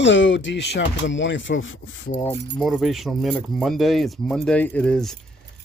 Hello, D Shap in the morning for for Motivational Manic Monday. It's Monday. It is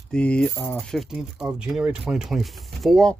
the uh, 15th of January 2024.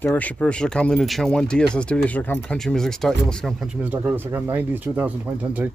Derek Shapiro should come in the channel one DSSDVD.com, countrymusic.com, countrymusic.com, 90s, 2000, 2010,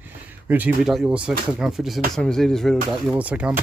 RadioTV.com, 50 cities, 70s, 80s, radio.com,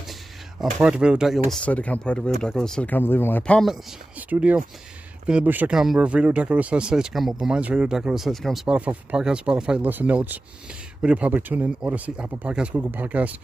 uh, prior to radio.com, prior to radio.com, leaving my apartment, studio, VinnyBush.com, radio.com, Open Minds, radio radio.com, Spotify for podcast, Spotify, listen notes, Radio Public, TuneIn, Odyssey, Apple Podcast, Google Podcast,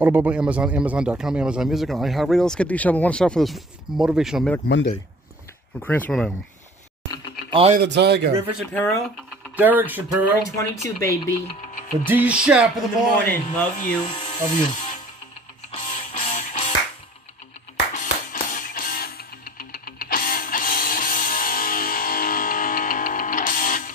Audible, Amazon, Amazon.com, Amazon Music, and iHeartRadio. Let's get these show. One start for this motivational Manic Monday from Chris Rhode Eye of the Tiger. River Shapiro, Derek Shapiro. 22, baby. For D Shap in the, In the morning. Love you. Love you.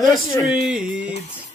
The streets.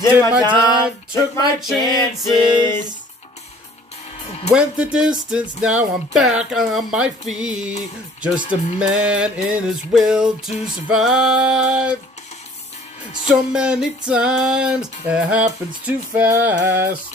Did my time, took my chances. Went the distance, now I'm back on my feet. Just a man in his will to survive. So many times it happens too fast.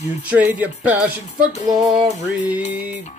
You trade your passion for glory.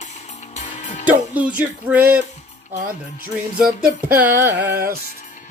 Don't lose your grip on the dreams of the past.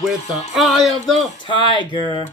with the eye of the Tiger.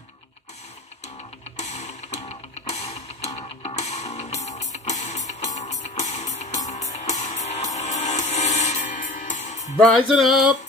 rising up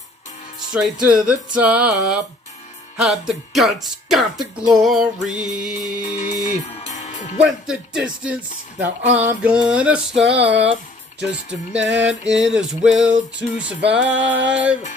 straight to the top. Had the guts, got the glory. Went the distance, now I'm gonna stop. Just a man in his will to survive.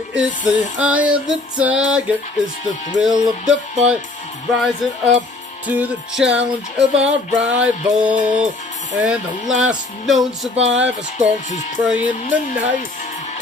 It's the eye of the tiger, it's the thrill of the fight. Rising up to the challenge of our rival. And the last known survivor stalks his prey in the night.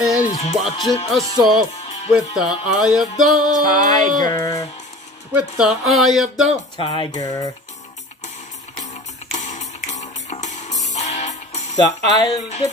And he's watching us all with the eye of the Tiger. With the eye of the Tiger. The eye of the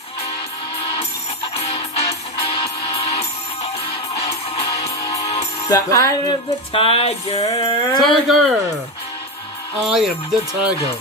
The eye of the tiger. Tiger. I am the tiger.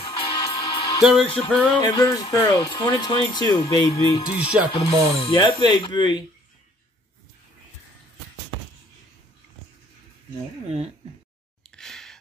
Derek Shapiro. And River Shapiro, 2022, baby. D Shap in the morning. Yeah, baby.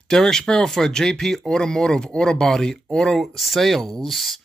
Derek Shapiro for JP Automotive, Auto Body, Auto Sales,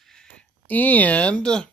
and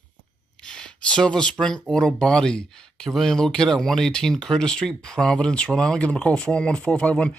Silver Spring Auto Body. Conveniently located at 118 Curtis Street, Providence, Rhode Island. Give them a call 414 451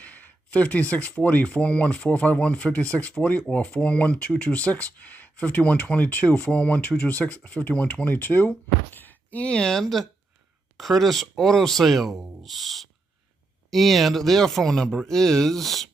5640, 401 451 5640, or 401 226 5122, 401 226 5122. And Curtis Auto Sales. And their phone number is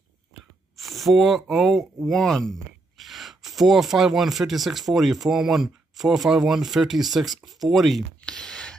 401 451 5640, 401 451 5640.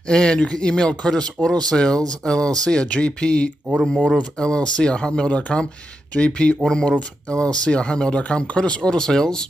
And you can email Curtis Auto Sales LLC at JP Automotive LLC at hotmail.com. JP Automotive LLC at hotmail.com. Curtis Auto Sales,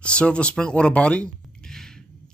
Silver Spring Auto Body,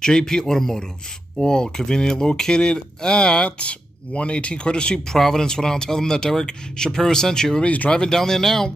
JP Automotive, all conveniently located at 118 Curtis Street, Providence. When I'll tell them that Derek Shapiro sent you. Everybody's driving down there now.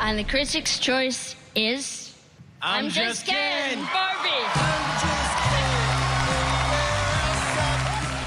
And the critic's choice is. I'm, just kidding. Barbie.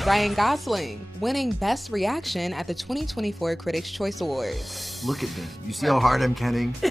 Ryan Gosling winning Best Reaction at the 2024 Critics' Choice Awards. Look at me. You see how hard I'm kenning?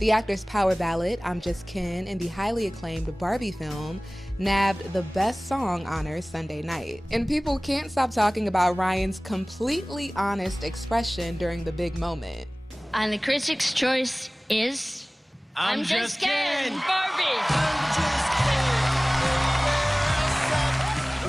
The actor's power ballad, I'm Just Ken, in the highly acclaimed Barbie film, nabbed the Best Song honor Sunday night. And people can't stop talking about Ryan's completely honest expression during the big moment. And the critic's choice is. I'm, just kidding. Barbie.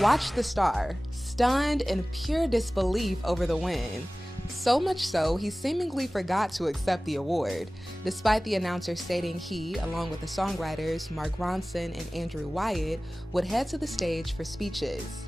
Watch the star, stunned in pure disbelief over the win. So much so, he seemingly forgot to accept the award, despite the announcer stating he, along with the songwriters Mark Ronson and Andrew Wyatt, would head to the stage for speeches.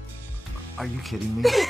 Are you kidding me?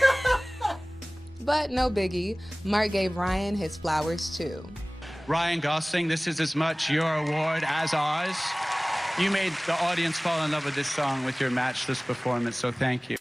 But no biggie, Mark gave Ryan his flowers too. Ryan Gosling, this is as much your award as ours. You made the audience fall in love with this song with your matchless performance, so thank you.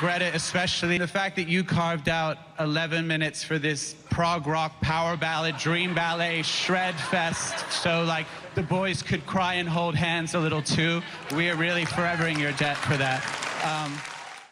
Greta, especially the fact that you carved out 11 minutes for this prog rock power ballad, dream ballet, shred fest, so like the boys could cry and hold hands a little too. We are really forever in your debt for that. Um,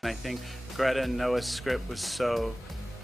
I think Greta and Noah's script was so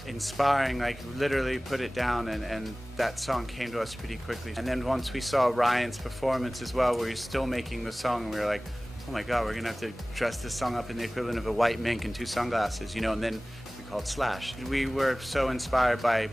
inspiring, like literally put it down and, and that song came to us pretty quickly. And then once we saw Ryan's performance as well, where he's still making the song, we were like, oh my god, we're gonna have to dress this song up in the equivalent of a white mink and two sunglasses, you know, and then we called Slash. We were so inspired by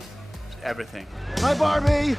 everything. Hi, Barbie.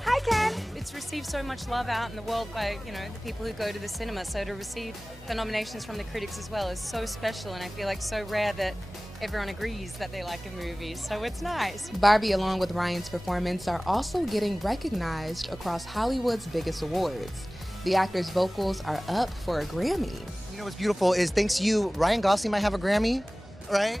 Hi, Ken. It's received so much love out in the world by you know the people who go to the cinema. So to receive the nominations from the critics as well is so special, and I feel like so rare that everyone agrees that they like a movie. So it's nice. Barbie, along with Ryan's performance, are also getting recognized across Hollywood's biggest awards. The actor's vocals are up for a Grammy. You know what's beautiful is thanks to you, Ryan Gosling might have a Grammy, right?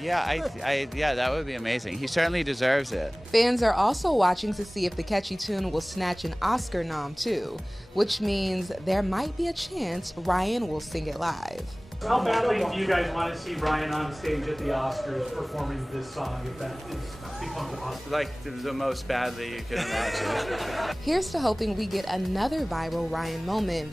Yeah, I, I, yeah, that would be amazing. He certainly deserves it. Fans are also watching to see if the catchy tune will snatch an Oscar nom too, which means there might be a chance Ryan will sing it live. How badly do you guys want to see Ryan on stage at the Oscars performing this song if that is, becomes possible? Like the, the most badly you can imagine. Here's to hoping we get another viral Ryan moment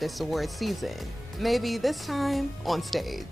this award season. Maybe this time on stage.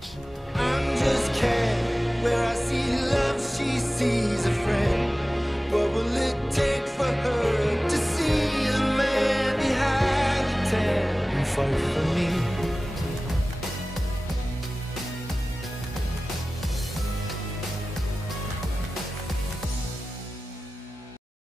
I'm just kidding. Where I see love, she sees a friend. What will it take for her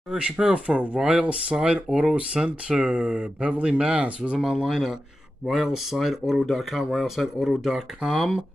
Eric Shapiro for Royal Side Auto Center, Beverly, Mass. Visit them online at royalsideauto.com, royalsideauto.com.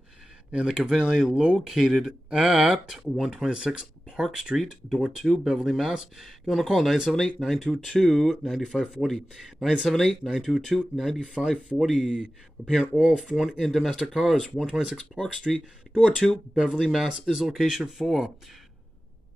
And they're conveniently located at 126 Park Street, door 2, Beverly, Mass. Give them a call, 978 922 9540. 978 922 9540. Appear all foreign and domestic cars. 126 Park Street, door 2, Beverly, Mass. is location for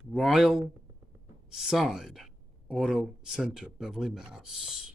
Royal Side Auto Center, Beverly, Mass.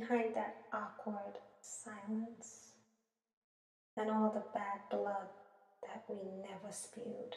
behind that awkward silence and all the bad blood that we never spewed.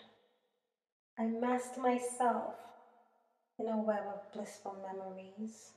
I masked myself in a web of blissful memories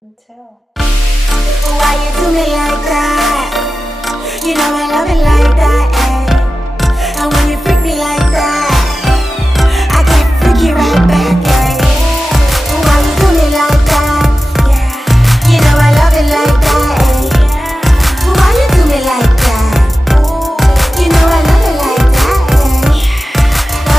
until. Why you do me like that? You know I love it like that, eh? And when you freak me like that.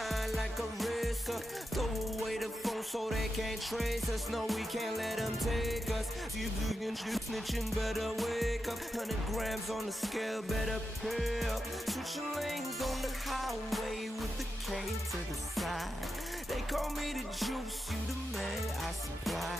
shine like a razor. Throw away the phone so they can't trace us. No, we can't let them take us. You looking, you snitching, better wake up. 100 grams on the scale, better pay up. Switching lanes on the highway with the K to the side. They call me the juice, you the man I supply.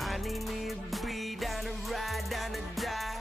I need me a B, down to ride, down to die.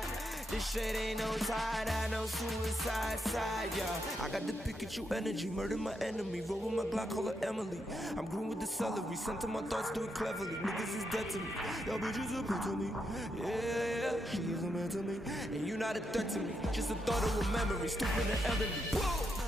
Shit ain't no tide, I know suicide side, yeah. I got the Pikachu energy, murder my enemy, roll with my Glock, call her Emily. I'm green with the celery, center my thoughts, do it cleverly. Niggas is dead to me, y'all bitches are pit to me, yeah. She is a man to me, and you not a threat to me, just a thought of a memory, stupid and elderly. Whoa!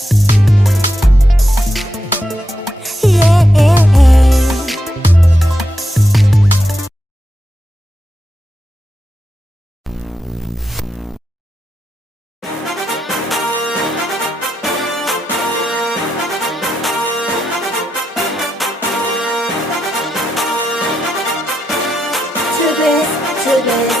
Blessed, too blessed.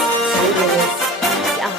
Yeah.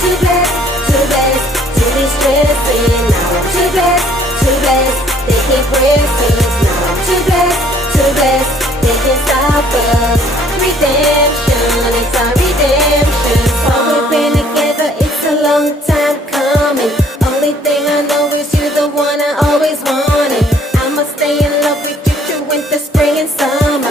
Too blessed to be stressing. Now too blessed. They can't press us. Now I'm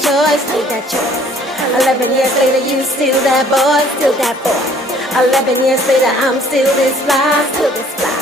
choice, made that choice. Eleven years later you still that boy, still that boy. Eleven years later I'm still this fly, still this fly.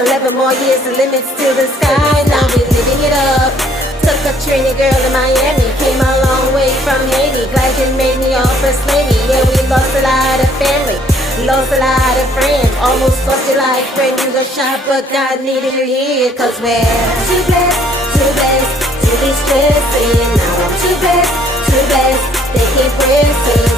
Eleven more years the limits to the sky, now we're living it up. Took a Trini girl in Miami, came a long way from Haiti. Glad you made me your first lady. Yeah, we lost a lot of family, lost a lot of friends. Almost lost your life when you got shot, but God needed you here. Cause we're too blessed, too blessed to be stressing. Now I'm too blessed, too blessed. They can't press us.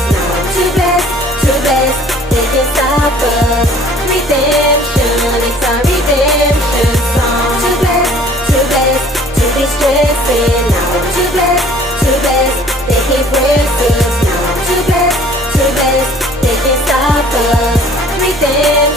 Now I'm too blessed, too blessed. They can't stop us. Redemption, it's our redemption song. Too blessed, too blessed to be stressing. Now I'm too blessed, too blessed. They can't press us. Now I'm too blessed, too blessed. They can't stop us. Redemption,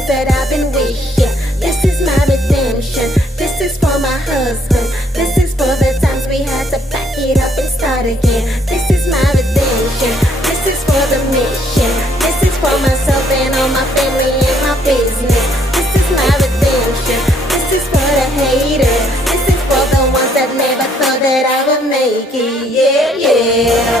again. This is my redemption. This is for the mission. This is for myself and all my family and my business. This is my redemption. This is for the haters. This is for the ones that never thought that I would make it. Yeah, yeah.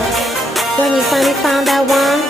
When you finally found that one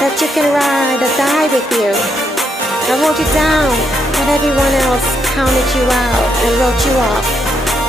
that you can ride or die with you. I wrote you down when everyone else counted you out and wrote you off.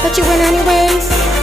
But you win anyways.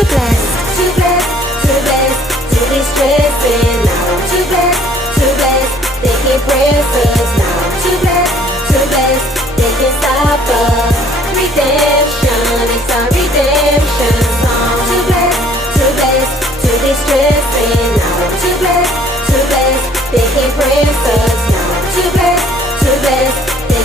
Too blessed, too blessed, too blessed to be stressing. Now too blessed, too blessed. They press us. Now too blessed, too blessed. They can't stop us. Redemption, it's our redemption song. Too blessed, too blessed to be stressing. Now too blessed, too blessed. They press us. Now too blessed, too blessed. They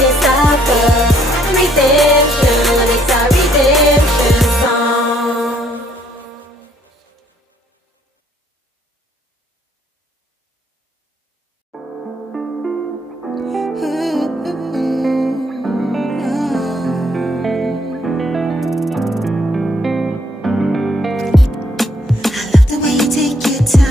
can't stop us. Redemption,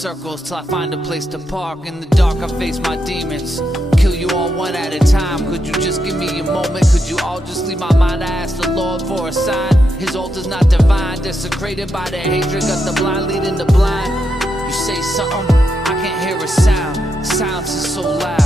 circles till I find a place to park. In the dark, I face my demons. Kill you all one at a time. Could you just give me a moment? Could you all just leave my mind? I ask the Lord for a sign. His altar's not divine, desecrated by the hatred. Got the blind leading the blind. You say something, I can't hear a sound. Silence is so loud.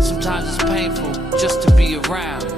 Sometimes it's painful just to be around.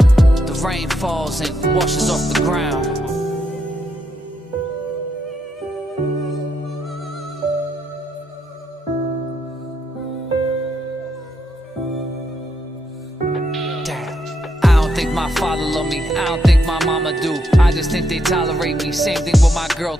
The rain falls and washes off the ground.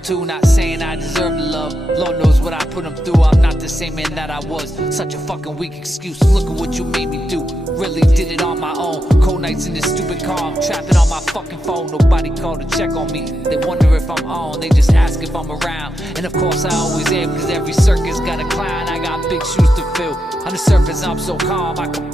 Too. Not saying I deserve the love. Lord knows what I put them through. I'm not the same man that I was. Such a fucking weak excuse. Look at what you made me do. Really did it on my own. Cold nights in this stupid car. I'm trapping on my fucking phone. Nobody called to check on me. They wonder if I'm on. They just ask if I'm around. And of course I always am. Cause every circus got a clown. I got big shoes to fill. On the surface I'm so calm. I could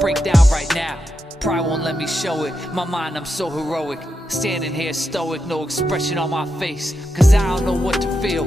let me show it. My mind, I'm so heroic. Standing here stoic, no expression on my face. Cause I don't know what to feel.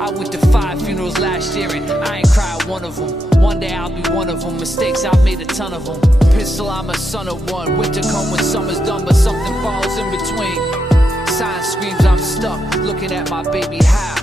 I went to five funerals last year and I ain't cried one of them. One day I'll be one of them. Mistakes, I've made a ton of them. Pistol, I'm a son of one. Winter come when summer's done, but something falls in between. Sign screams, I'm stuck. Looking at my baby, how?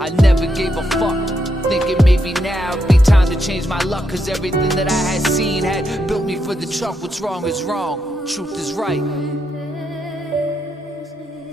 I never gave a fuck. Thinking maybe now time to change my luck. Cause everything that I had seen had built me for the truck. What's wrong is wrong, truth is right.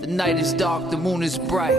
The night is dark, the moon is bright.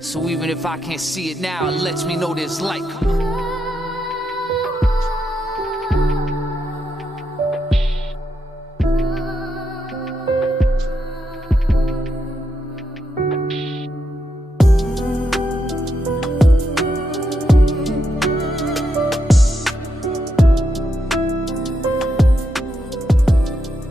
So even if I can't see it now, it lets me know there's light.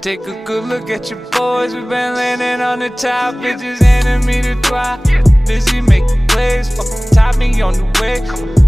Take a good look at your boys. We been landing on the top. Bitches me the drop. Busy making plays, fucking top me on the way.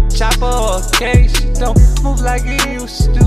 Chopper or a case, she don't move like it used to.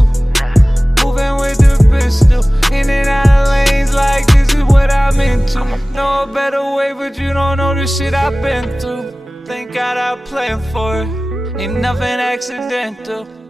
Moving with the pistol, in and out of lanes like this is what I'm into. Know a better way, but you don't know the shit I've been through. Thank God I planned for it, ain't nothing accidental.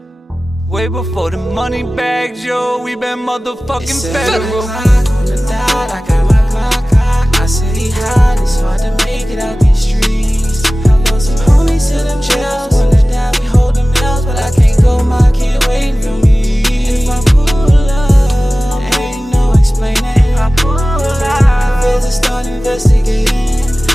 Way before the money bags, yo, we been motherfucking federal. on the dot, I got my high. My city hot, it's hard to make it out these streets. I lost some homies to them jails.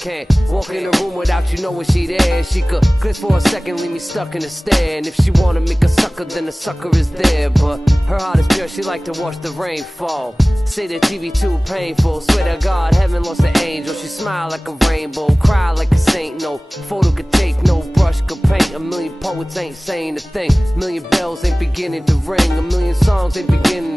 Can't walk in the room without you knowing she there. She could glitch for a second, leave me stuck in the stare. And if she wanna make a sucker, then the sucker is there. But her heart is pure, she like to watch the rain fall. Say the TV too painful. Swear to God, heaven lost an angel. She smile like a rainbow, cry like a saint. No photo could take, no brush could paint. A million poets ain't saying a thing. A million bells ain't beginning to ring. A million songs ain't beginning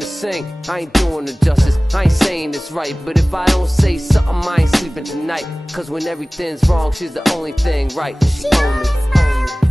to sing. I ain't doing it justice. I ain't saying it's right. But if I don't say something, I ain't sleeping tonight. Cause when everything's wrong, she's the only thing right. She only. He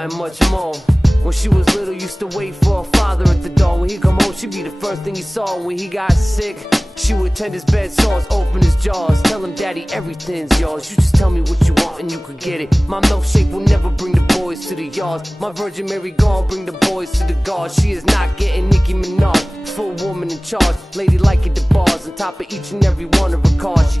wanting much more. When she was little, used to wait for her father at the door. When he come home, she'd be the first thing he saw. When he got sick, she would tend his bed sores, open his jaws, tell him, Daddy, everything's yours. You just tell me what you want and you could get it. My milkshake will never bring the boys to the yards. My Virgin Mary gone bring the boys to the guards. She is not getting Nicki Minaj, full woman in charge. Lady like it the bars, on top of each and every one of her cars. She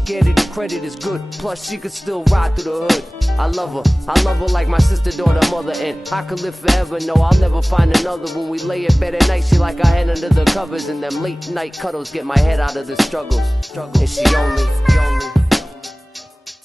get it, the credit is good. Plus, she could still ride through the hood. I love her, I love her like my sister, daughter, mother, and I could live forever. No, I'll never find another. When we lay in bed at night, she like her head under the covers, and them late night cuddles get my head out of the struggles. And she only, she only.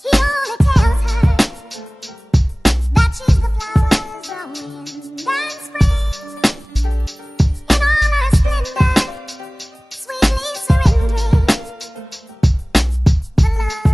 He only tells her that she's the flowers of wind spring. In all her splendor, sweetly surrendering the love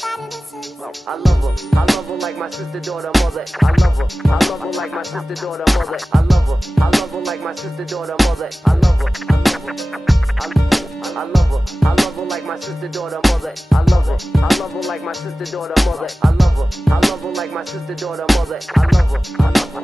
that innocence I love her, I love her like my sister, daughter, mother. I love her, I love her like my sister, daughter, mother. I love her, I love her like my sister, daughter, mother. I love her, I love her. I, I love her, I love her like my sister, daughter, mother. I love her, I love her like my sister, daughter, mother. I love her, I love her like my sister, daughter, mother. I love her, I love her,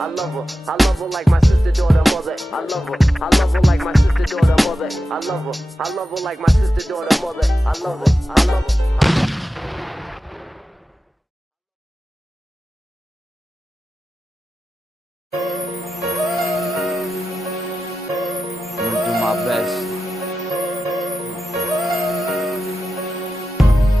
I, love her, I love her like my sister, daughter, mother. I love her, I love her like my sister, daughter, mother. I love her, I love her like my sister, daughter, mother. I love her, I love her.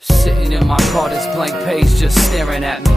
Sitting in my car, this blank page just staring at me.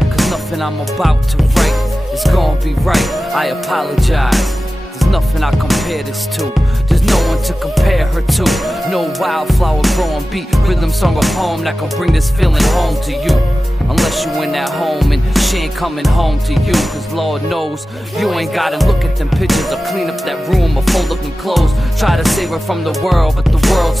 Cause nothing I'm about to write is gonna be right. I apologize. There's nothing I compare this to. There's no one to compare her to. No wildflower growing beat, rhythm song or poem that can bring this feeling home to you. Unless you in that home and she ain't coming home to you. Cause Lord knows you ain't gotta look at them pictures or clean up that room or fold up them clothes. Try to save her from the world, but the world's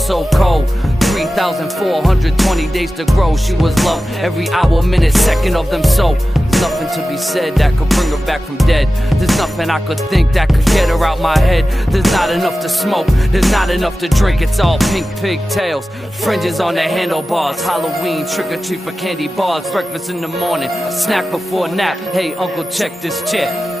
so cold. 3,420 days to grow. She was loved every hour, minute, second of them. So nothing to be said that could bring her back from dead. There's nothing I could think that could get her out my head. There's not enough to smoke, there's not enough to drink. It's all pink pigtails, fringes on the handlebars. Halloween, trick or treat for candy bars. Breakfast in the morning, snack before nap. Hey, uncle, check this chair.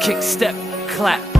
Kick, step, clap.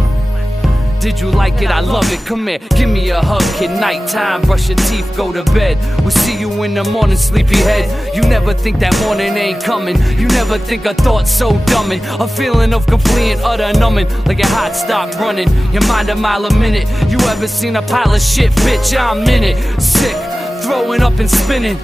Did you like it? I love it. Come here, give me a hug, kid. Nighttime, brush your teeth, go to bed. We'll see you in the morning, sleepyhead. You never think that morning ain't coming. You never think a thought so dumbing. A feeling of complete utter numbing. Like your heart stop running. Your mind a mile a minute. You ever seen a pile of shit? Bitch, I'm in it. Sick, throwing up and spinning.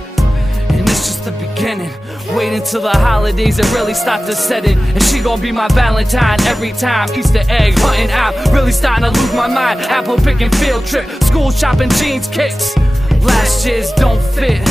And it's just the beginning. Wait until the holidays that really start to set in. And she gon' be my Valentine every time. Easter egg hunting out. Really starting to lose my mind. Apple picking field trip. School shopping jeans kicks. Last year's don't fit.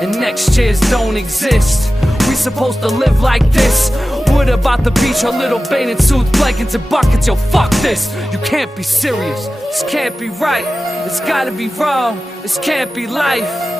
And next year's don't exist. We supposed to live like this. What about the beach? Her little bathing suits, blankets, and buckets. Yo, fuck this. You can't be serious. This can't be right. It's gotta be wrong. This can't be life.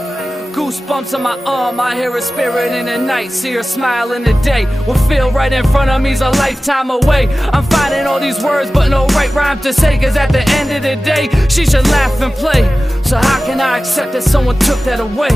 Goosebumps on my arm, I hear a spirit in the night, see her smile in the day. What feel right in front of me's a lifetime away. I'm finding all these words, but no right rhyme to say, cause at the end of the day, she should laugh and play. So how can I accept that someone took that away?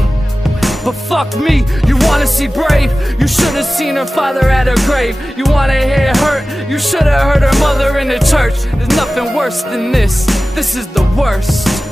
But fuck me, you wanna see brave? You should've seen her father at her grave. You wanna hear hurt? You should've heard her mother in the church. There's nothing worse than this. This is the worst.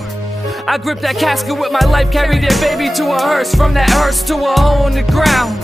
I gripped that casket with my life, carried that baby to a hearse. From that hearse to a hole in the ground.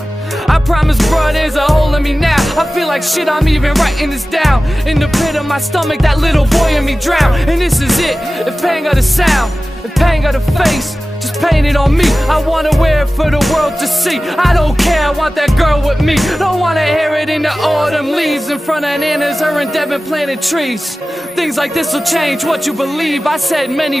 I promise, bruh, there's a hole in me now. I feel like shit, I'm even writing this down. In the pit of my stomach, that little boy in me drown. And this is it. If pain got a sound, if pain got a face, just paint it on me. I wanna wear it for the world to see. I don't care, I want that girl with me. Don't wanna hear it in the autumn leaves in front of Nana's, her and Devin planted trees. Things like this will change what you believe. I said many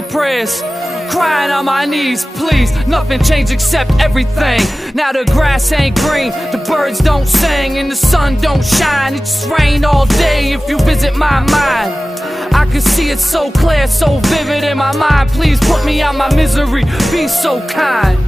prayers. Crying on my knees, please. Nothing changed except everything. Now the grass ain't green, the birds don't sing, and the sun don't shine. It just rain all day if you visit my mind. I can see it so clear, so vivid in my mind. Please put me out my misery, be so kind.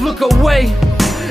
Look away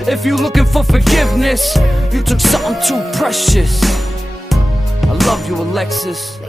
if you're looking for forgiveness. You took something too precious. I love you, Alexis.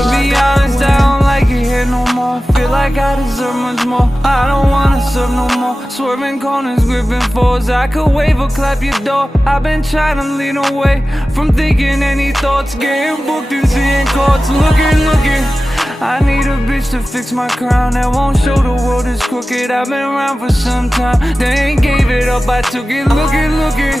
Gave it I took it. Looking, looking.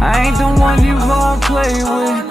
I ain't the one you gonna play with.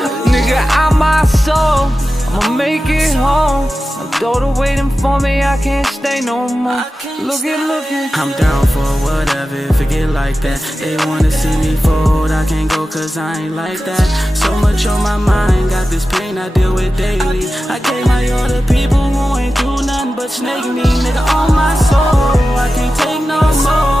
Nigga, I'm my soul. I'ma make it home. My daughter waiting for me, I can't stay no more. Looking, looking. I'm down for whatever if it get like that. They wanna see me fold, I can't go cause I ain't like that. So much on my mind, got this pain I deal with daily. I can't lie all the people who ain't do nothing but snake me, nigga, on my soul. I can't take no more.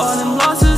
All them losses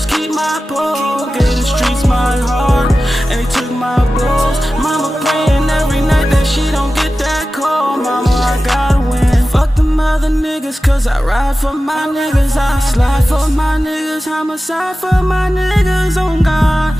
equals keep my pole. Gave the streets my heart, and they took my bros. Mama praying every night that she don't get that call. Mama, I gotta win. Fuck them other niggas, cause I ride for my niggas. I slide for my niggas. Homicide for my niggas. On God.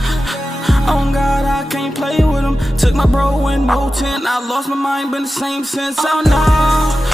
On God, I can't play with them. Took my bro in Moten. I lost my mind, been the same since. Oh no.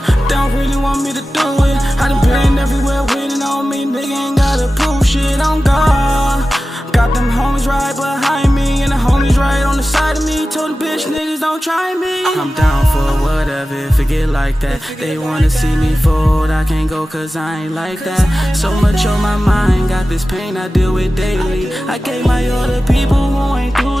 They don't really want me to do it. I done been everywhere waiting on me. Nigga ain't gotta prove shit on God. Got them homies right behind me, and the right on the side of me. Told the bitch niggas don't try me. I'm down for whatever if get like that. They wanna see me fold, I can't go cause I ain't like that. So much on my mind, got this pain I deal with daily. I gave my to people who ain't do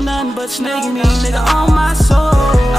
nothing but snake me, nigga, on my soul.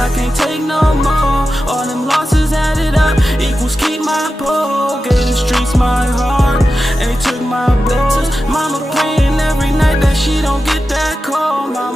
I can't take no more. All them losses added up equals keep my pole. Gave the streets my heart, and they took my bros. Mama praying every night that she don't get that call. Mama,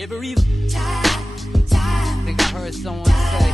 Every I think I heard someone say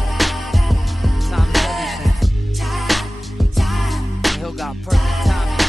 time is everything. Hill got perfect timing.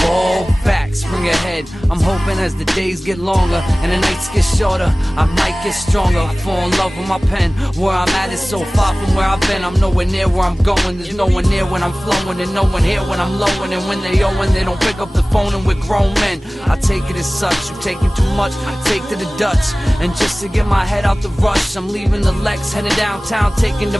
Fall back, spring ahead. I'm hoping as the days get longer and the nights get shorter, I might get stronger. I Fall in love with my pen. Where I'm at is so far from where I've been. I'm nowhere near where I'm going. There's no one near when I'm flowing, and no one here when I'm lowing. And when they owe, and they don't pick up the phone, and we're grown men. I take it as such. You're taking too much, I take to the Dutch. And just to get my head out the rush, I'm leaving the Lex, heading downtown, taking the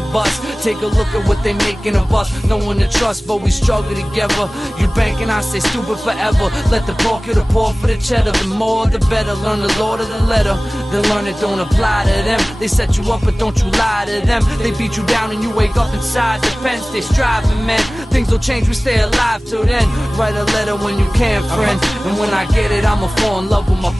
bus. Take a look at what they making of us. No one to trust, but we struggle together. You bank and I say stupid forever. Let the poor get a pour for the cheddar. The more the better. Learn the Lord of the letter. Then learn it don't apply to them. They set you up, but don't you lie to them. They beat you down and you wake up inside the fence. They striving, man. Things will change, we stay alive till then. Write a letter when you can, friend. And when I get it, I'ma fall in love with my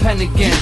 pen again.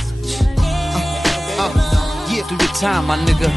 Uh, yeah. Do your time, my nigga.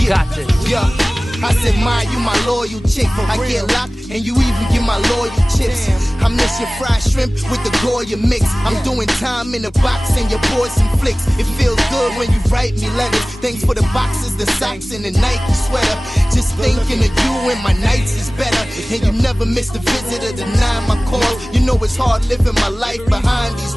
You got this. Yeah. I said, Ma, you my loyal chick. I get locked and you even get my loyal chips. I miss your fried shrimp with the Goya mix. I'm doing time in the box and your boys some flicks. It feels good when you write me letters. Thanks for the boxes, the socks, and the Nike sweater. Just thinking of you and my nights is better. And you never miss the visit or deny my calls. You know it's hard living my life behind these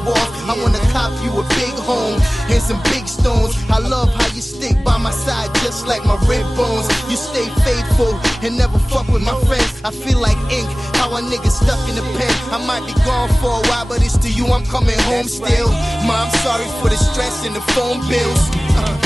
walls. I wanna cop you a big home and some big stones. I love how you stick by my side just like my rib bones. You stay faithful and never fuck with my friends. I feel like ink, how a nigga stuck in the pen. I might be gone for a while, but it's to you I'm coming home still. Ma, I'm sorry for the stress and the phone bills. Uh,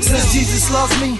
since Jesus loves me,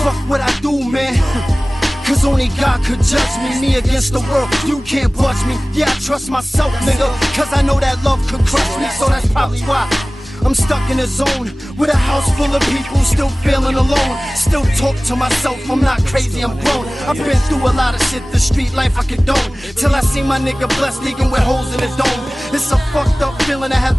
fuck what I do, man. Cause only God could judge me, me against the world. You can't budge me. Yeah, I trust myself, nigga. Cause I know that love could crush me, so that's probably why. I'm stuck in a zone with a house full of people still feeling alone. Still talk to myself, I'm not crazy, I'm grown. I've been through a lot of shit, the street life I condone. Till I see my nigga blessed, leaking with holes in his dome. It's a fucked up feeling, I have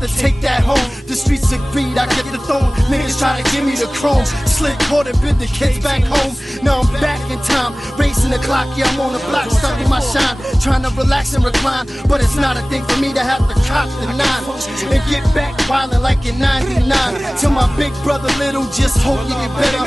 to take that home. The streets agreed, I get the throne. Niggas try to give me the chrome. Slick caught and bid the kids back home. Now I'm back in time, racing the clock, yeah, I'm on the block, stuck in my shine. Trying to relax and recline, but it's not a thing for me to have to cop the nine. And get back wildin' like in 99. To my big brother Little, just hope you get better.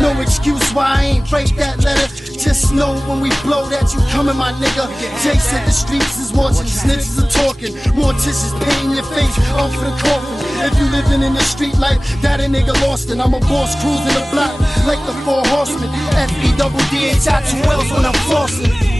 No excuse why I ain't break that letter. Just know when we blow that you coming, my nigga. Jay said the streets is watching, snitches are talking. Morticians pain your face, off for the coffin. If you living in the street life, that a nigga lost and I'm a boss cruising the block like the four horsemen. F E double D H I two L's when I'm flossing.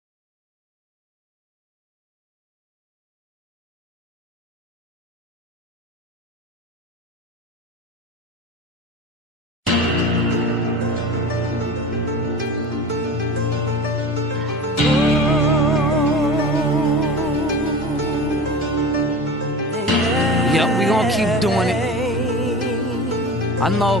I know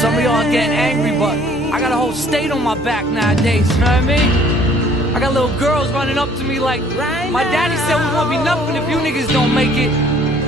some of y'all are getting angry, but I got a whole state on my back nowadays, you know what I mean? I got little girls running up to me like, my daddy said we won't be nothing if you niggas don't make it.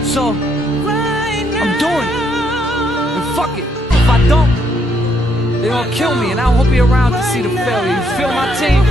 So, I'm doing it. And fuck it. If I don't, they gonna kill me, and I won't be around to see the failure. You feel my team?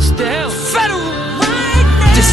Still. Federal!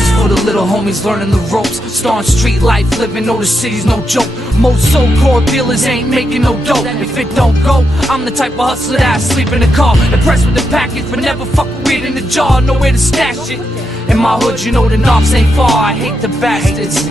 Is for the little homies learning the ropes. Starring street life, living, know the city's no joke. Most so-called dealers ain't making no dough. If it don't go, I'm the type of hustler that I sleep in the car. Impressed with the package, but never fuck with it in the jar. Nowhere to stash it. In my hood, you know the knobs ain't far. I hate the bastards.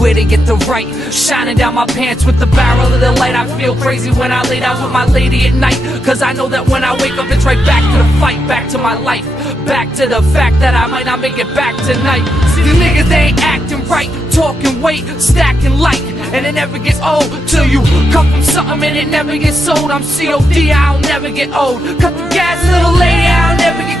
Where they get the right, shining down my pants with the barrel of the light. I feel crazy when I lay down with my lady at night. Cause I know that when I wake up, it's right back to the fight, back to my life. Back to the fact that I might not make it back tonight. The niggas they ain't acting right, talking weight, stacking light. And it never gets old till you come from something and it never gets sold. I'm COD, I'll never get old. Cut the gas, little lady, I'll never get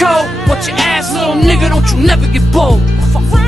cold. Watch your ass, little nigga, don't you never get bold.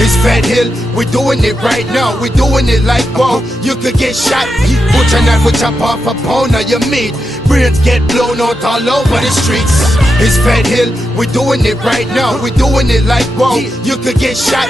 It's Fed Hill, we're doing it right now. We're doing it like wow. You could get shot, your knife, will chop off a pound of your meat. Brains get blown out all over the streets. It's Fed Hill, we're doing it right now. We're doing it like wow. You could get shot,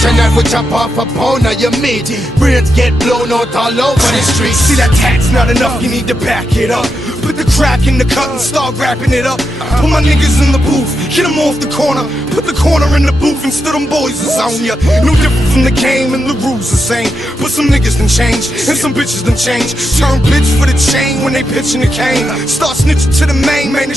your knife, will chop off a pound of your meat. Brains get blown out all over the streets. See that tat's not enough, you need to back it up. Put the crack in the cut and start wrapping it up. Put my niggas in the booth, get them off the corner. Put the corner in the booth and still them boys is No different from the game and the rules the same. But some niggas done change and some bitches done change. Turn bitch for the chain when they pitching the cane. Start snitching to the main, man, this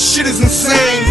shit is insane.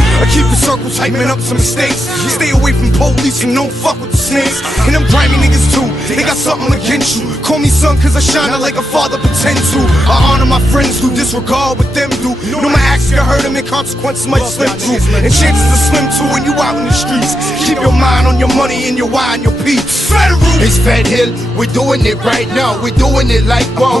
I keep the circle tight, up some mistakes. Stay away from police and don't fuck with the snakes. And them grimy niggas too, they got something against you. Call me son, cause I shine like a father pretend to. I honor my friends who disregard what them do. Know my acts get hurt them and consequences might slip through. And chances are slim too when you out in the streets. Keep your mind on your money and your and your peace. Federal! It's Fed Hill, we're doing it right now. We're doing it like wow.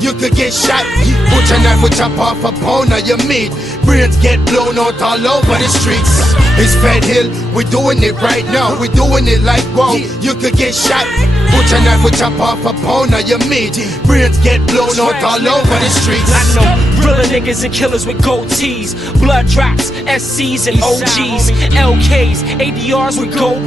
You could get shot, put your knife will chop off a pound of your meat. Brains get blown out all over the streets. It's Fed Hill, we're doing it right now. We're doing it like wow. You could get shot, put your knife will chop off a pound of your meat. Brains get blown out all over the streets. I know realer niggas and killers with gold tees, blood drops, SCs and OGs, LKs, ADRs with gold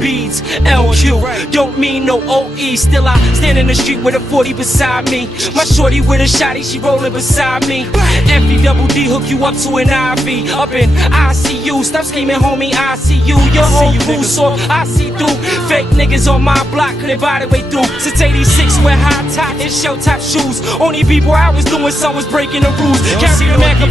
beads, LQ. Don't mean no OE. Still I stand in the street with a 40 beside me. My shorty with a shotty, she rolling beside me. FD double D hook you up to an IV. Up in ICU, stop screaming, homie. I see you. Your whole crew so I see through. Fake niggas on my block couldn't buy their way through. Since 86, wear high top and shell top shoes. Only people I was doing some was breaking the rules. Carry the Mac up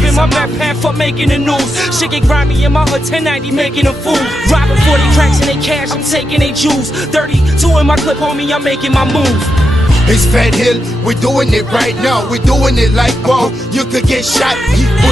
in my backpack for making the news. Shit get grimy in my hood, 1090 making a fool. Robbing 40 cracks in they cash, I'm taking they jewels. 32 in my clip, homie, I'm making my move. It's Fed Hill, we're doing it right now. We're doing it like wow. You could get shot,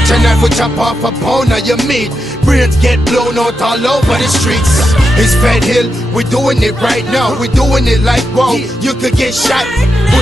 your knife will chop off a pound of your meat. Brains get blown out all over the streets. It's Fed Hill, we're doing it right now. We're doing it like wow. You could get shot,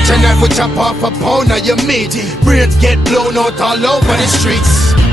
your knife will chop off a pound of your meat. Brains get blown out all over the streets.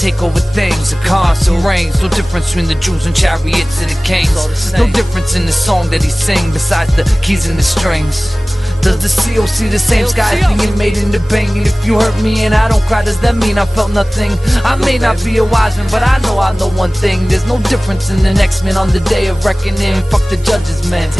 Take over things. A constant reigns. No difference between the Jews and chariots and the kings. No difference in the song that he sing besides the keys and the strings. Does the CO see the same skies being made in the bang? And if you hurt me and I don't cry, does that mean I felt nothing? I may not be a wise man, but I know I know one thing. There's no difference in the next man on the day of reckoning. Fuck the judges, man.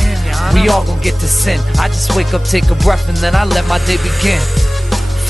We all gon' get to sin. I just wake up, take a breath, and then I let my day begin.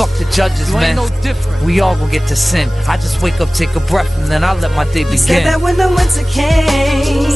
Fuck the judges, You ain't man. no different. We all gon' get to sin. I just wake up, take a breath, and then I let my day begin. You said that when the winter came,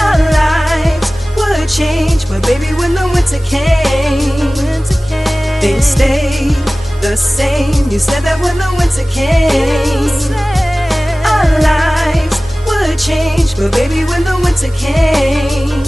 our lives would change. But baby, when the winter came, things stayed the same. You said that when the winter came, our lives would change. But baby, when the winter came,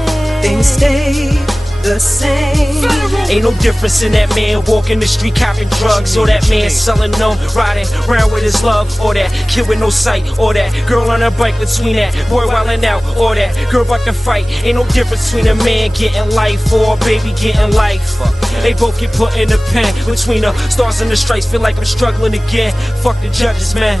things stayed the same. Ain't no difference in that man walking the street copping drugs, or that man selling them, riding around with his love, or that kid with no sight, or that girl on her bike between that boy wildin' out, or that girl about to fight. Ain't no difference between a man getting life or a baby getting life. They both get put in the pen between the stars and the stripes. Feel like I'm struggling again. Fuck the judges, man.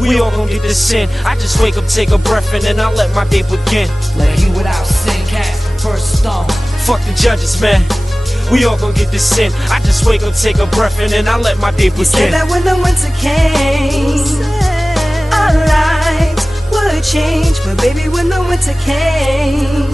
We all gon' get this sin. I just wake up, take a breath, and then I let my day begin. Let he without sin cast the first stone. Fuck the judges, man. We all gon' get this sin. I just wake up, take a breath, and then I let my day You said that when the winter came, our lives would change. But baby, when the winter came,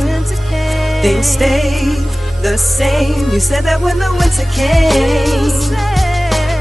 things stayed the same. You said that when the winter came,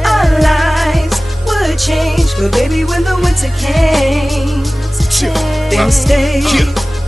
our lives would change. But baby, when the winter came, things stayed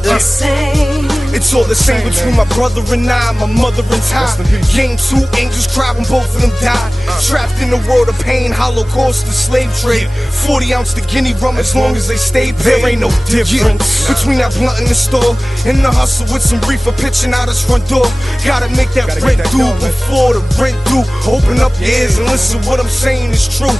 the same. It's all the same between my brother and I, my mother and Ty. Game two, angels cry when both of them died. Trapped in the world of pain, holocaust, the slave trade. 40 ounce the guinea rum as long as they stay paid. There ain't no difference between that blunt in the store and the hustle with some reefer pitching out his front door. Gotta make that rent due before the rent due. Open up your ears and listen, what I'm saying is true.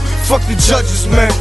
Fuck the judges, man.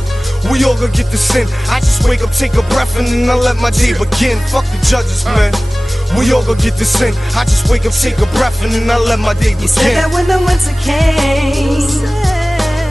We all gonna get the sin. I just wake up, take a breath, and then I let my day begin. Fuck the judges, man. We all gonna get this in. I just wake up, take a breath, and then I let my day You said that when the winter came,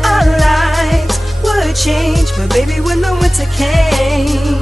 our lives would change. But baby, when the winter came,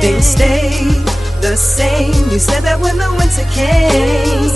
things stayed the same. You said that when the winter came,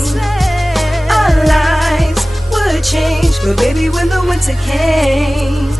our lives would change. But baby, when the winter came,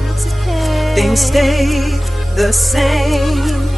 things stayed the same.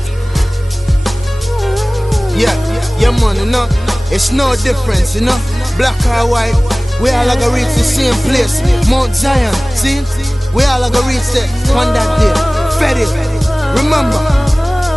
Yeah, yeah, money, you know, it's no difference, you know. Black or white, we all are gonna reach the same place. Mount Zion, see? We all are gonna reach there on that day. Fed it. Remember,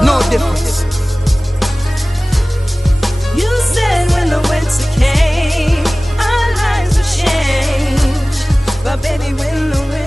no difference. You said when the winter came, our lives would change. But baby, when the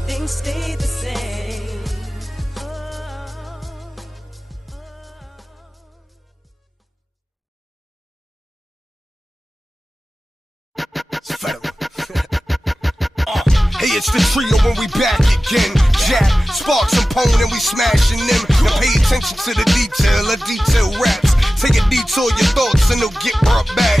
again. Jack, Sparks, and Pone, and we smashing them. Now pay attention to the detail of detail raps. Take a detour your thoughts and they'll get brought back.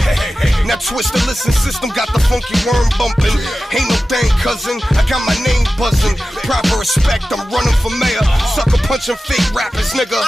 Now twist the listen system, got the funky worm bumping. Ain't no thing, cousin. I got my name buzzing. Proper respect, I'm running for mayor. Sucker punching fake rappers, nigga.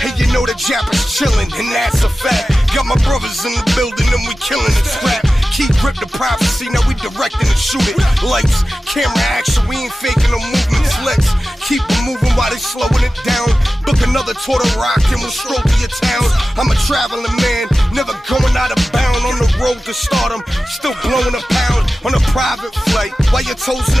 Hey, you know the Jap is chillin', and that's a fact. Got my brothers in the building, and we killing it. Scrap. Keep grip the prophecy, now we directing and shoot it. Lights, camera action, we ain't faking no movements. Let's keep it moving while they slowing it down. Book another tour to rock and we'll stroll through your town. I'm a traveling man, never going out of bound on the road to stardom. Still blowing a pound on a private flight while your toes in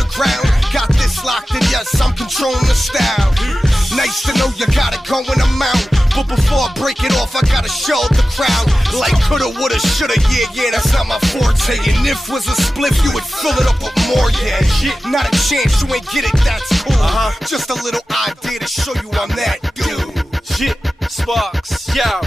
the ground. Got this locked in, yes, I'm controlling the style. Nice to know you got it going, I'm out. But before I break it off, I gotta show the crowd. Like coulda, woulda, shoulda, yeah, yeah, that's not my forte. And if was a spliff, you would fill it up with more, yeah. Shit, Not a chance, you ain't get it, that's cool. Uh-huh. Just a little idea to show you I'm that dude. Shit, sparks, yo. Uh,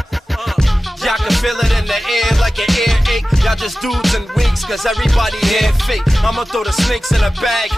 y'all can feel it in the air like an earache. Y'all just dudes and winks, cause everybody here fake. I'ma throw the snakes in a bag.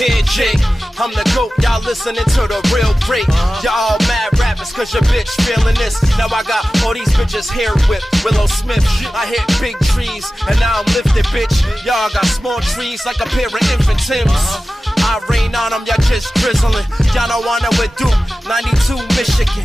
Here, Jake. I'm the goat, y'all listening to the real break. Y'all all mad rappers, cause your bitch feeling this. Now I got all these bitches hair whipped. Willow Smith, I hit big trees, and now I'm lifted, bitch. Y'all got small trees like a pair of infant Tims. I rain on them, y'all just drizzling. Y'all don't wanna with Duke, 92 Michigan.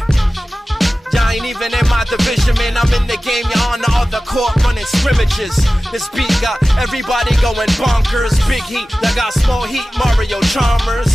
Y'all ain't even in my division, man. I'm in the game, y'all on the other court running scrimmages. This beat got everybody going bonkers. Big heat, I got small heat, Mario Chalmers.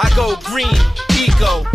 I go green, ego.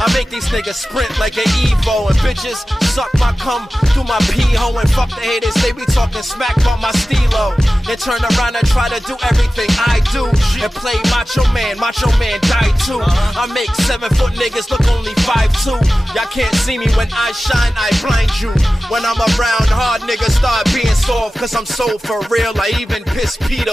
I make these niggas sprint like an Evo and bitches suck my cum through my pee hole and fuck the haters. They be talking smack about my stilo. Then turn around and try to do everything I do and play Macho Man. Macho Man die too. I make seven foot niggas look only five two. Y'all can't see me when I shine, I blind you. When I'm around, hard niggas start being soft. Cause I'm so for real, I even piss Peter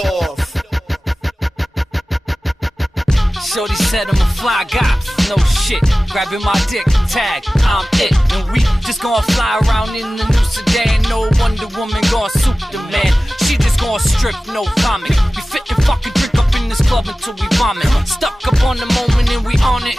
off. Shorty said I'm a fly guy, no shit. Grabbing my dick, tag, I'm it. And we just gonna fly around in the new sedan. No Wonder Woman gonna suit the man. She just gonna strip, no comment. We fit and fucking drink up in this club until we vomit. Stuck up on the moment and we on it.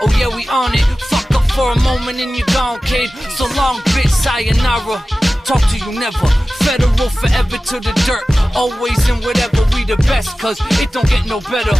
Oh yeah, we on it. Fuck up for a moment and you gone, kid. So long, bitch, sayonara. Talk to you never. Federal forever to the dirt. Always and whatever, we the best, cause it don't get no better.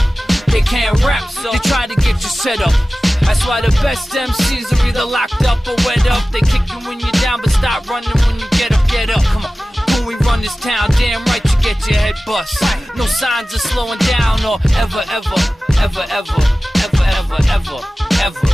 They can't rap, so they try to get you set up. That's why the best MCs are either locked up or wet up. They kick you when you're down, but stop running when you get up, get up. Come on. When we run this town, damn right you get your head bust. No signs of slowing down or ever, ever, ever, ever, ever, ever, ever, ever,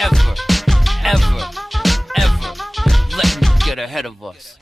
ever, ever, ever get ahead of us.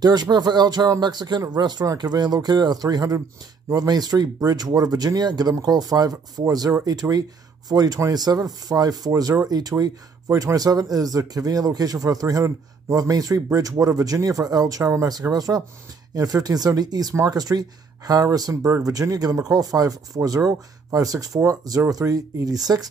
Derek Chappelle for El Charro Mexican Restaurant, convenient located at 300 North Main Street, Bridgewater, Virginia. Give them a call 540-828-4027. 540-828-4027 is the convenient location for 300 North Main Street, Bridgewater, Virginia for El Charro Mexican Restaurant. And 1570 East Market Street, Harrisonburg, Virginia. Give them a call 540-564-0386.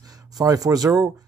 540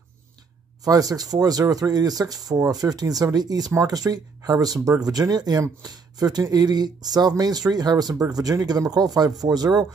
564-0386 for 1570 East Market Street, Harrisonburg, Virginia, and 1580 South Main Street, Harrisonburg, Virginia. Give them a call, 540-433-3189,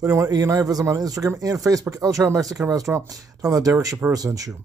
540-433-3189. Visit them on Instagram and Facebook, El Charro Mexican Restaurant. Tell them that Derek Shapiro sent you.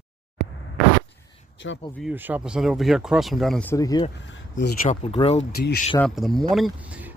Chapel View Shopping Center over here across from Garden City here. This is Chapel Grill, D Shap in the morning.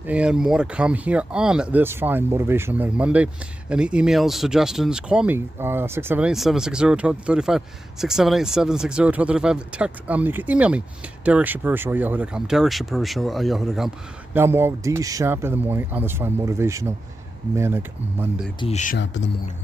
And more to come here on this fine Motivational Monday. Monday. Any emails, suggestions, call me uh, 678 760 1235. 678 760 1235. Text, um, you can email me, Derek Shapiro Show at yahoo.com. Derek Shapiro Show at yahoo.com. Now, more D Shap in the morning on this fine Motivational Manic Monday. D Shap in the morning.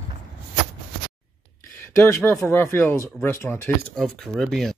Derek Shapiro for Raphael's Restaurant Taste of Caribbean.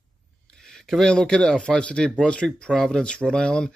Conveniently located at 568 Broad Street, Providence, Rhode Island.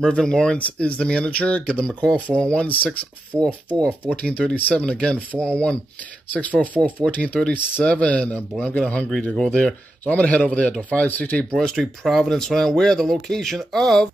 Mervyn Lawrence is the manager. Give them a call, 401 644 1437. Again, 401 644 1437. Boy, I'm getting hungry to go there. So I'm going to head over there to 568 Broad Street, Providence, Island, where the location of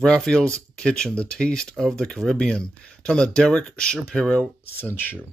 Raphael's Kitchen, the taste of the Caribbean. Tell them that Derek Shapiro sent you.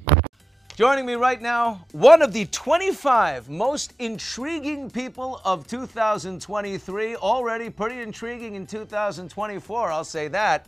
Joining me right now, one of the 25 most intriguing people of 2023, already pretty intriguing in 2024, I'll say that.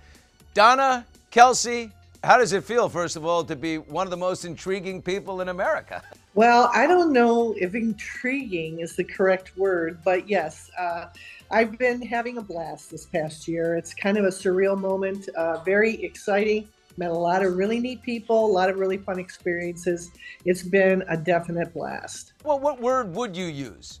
Donna Kelce, how does it feel, first of all, to be one of the most intriguing people in America? Well, I don't know if intriguing is the correct word, but yes, uh, I've been having a blast this past year. It's kind of a surreal moment, uh, very exciting. Met a lot of really neat people, a lot of really fun experiences. It's been a definite blast. Well, what word would you use?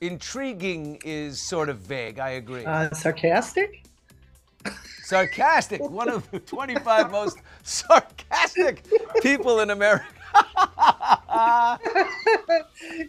Intriguing is sort of vague, I agree. Uh, sarcastic? Sarcastic, one of the 25 most sarcastic people in America.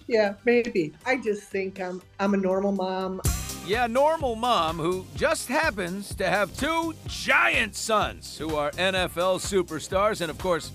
yeah, maybe. I just think I'm I'm a normal mom. Yeah, normal mom who just happens to have two giant sons who are NFL superstars, and of course,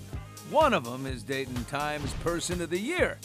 one of them is dating Times Person of the Year.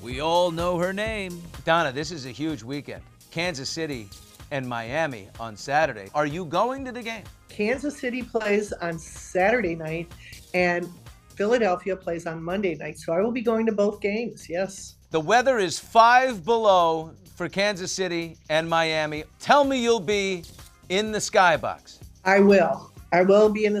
We all know her name. Donna, this is a huge weekend. Kansas City and Miami on Saturday. Are you going to the game? Kansas City plays on Saturday night, and Philadelphia plays on Monday night. So I will be going to both games. Yes. The weather is five below for Kansas City and Miami. Tell me you'll be in the skybox. I will. I will be in the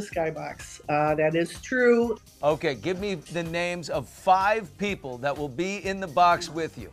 skybox. Uh, that is true. Okay, give me the names of five people that will be in the box with you.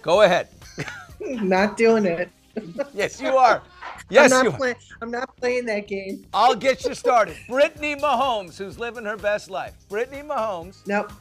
Go ahead. Not doing it. yes, you are. Yes, I'm you not, are. play- I'm not playing that game. I'll get you started. Brittany Mahomes, who's living her best life. Brittany Mahomes. Nope.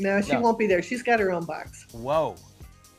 No, she No. won't be there. She's got her own box. Whoa.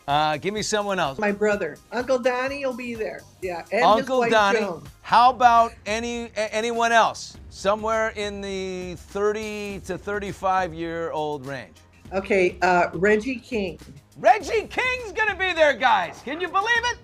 Uh, give me someone else. My brother, Uncle Donnie, will be there. Yeah, and Uncle his wife Donnie. Joan. How about any anyone else? Somewhere in the 30 to 35 year old range. Okay, uh, Reggie King. Reggie King's gonna be there, guys. Can you believe it?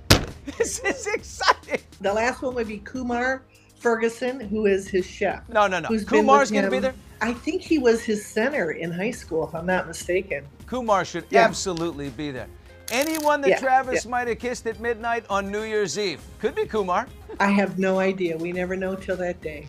This is exciting. The last one would be Kumar Ferguson, who is his chef. No, no, no. Kumar's gonna be there? I think he was his center in high school, if I'm not mistaken. Kumar should Yeah. absolutely be there. Anyone that Yeah, Travis yeah. might have kissed at midnight on New Year's Eve. Could be Kumar. I have no idea. We never know till that day.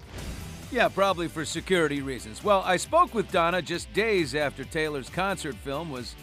Yeah, probably for security reasons. Well, I spoke with Donna just days after Taylor's concert film was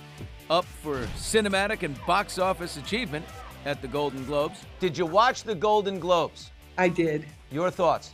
up for cinematic and box office achievement at the Golden Globes. Did you watch the Golden Globes? I did. Your thoughts?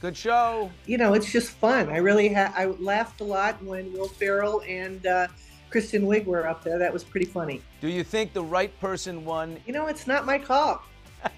Good show. You know, it's just fun. I really ha- I laughed a lot when Will Ferrell and uh, Kristen Wiig were up there. That was pretty funny. Do you think the right person won? You know, it's not my call.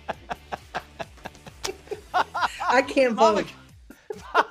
I can't vote.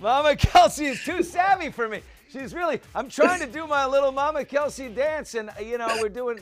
Mama Kelce is too savvy for me. She's really. I'm trying to do my little Mama Kelce dance, and you know we're doing.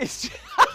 It's,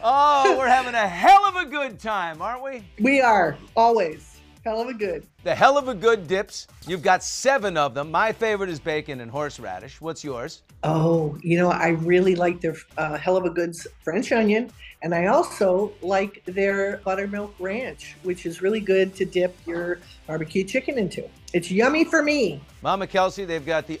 oh, we're having a hell of a good time, aren't we? We are always hell of a good. The Heluva Good dips. You've got seven of them. My favorite is bacon and horseradish. What's yours? Oh, you know, I really like their uh, Heluva Good's French onion, and I also like their buttermilk ranch, which is really good to dip your barbecue chicken into. It's yummy for me. Mama Kelce, they've got the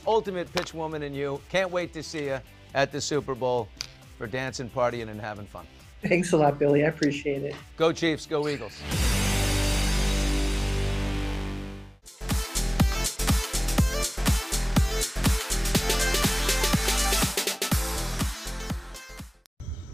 ultimate pitch woman in you. Can't wait to see you at the Super Bowl for dancing, partying, and having fun. Thanks a lot, Billy. I appreciate it. Go Chiefs, go Eagles.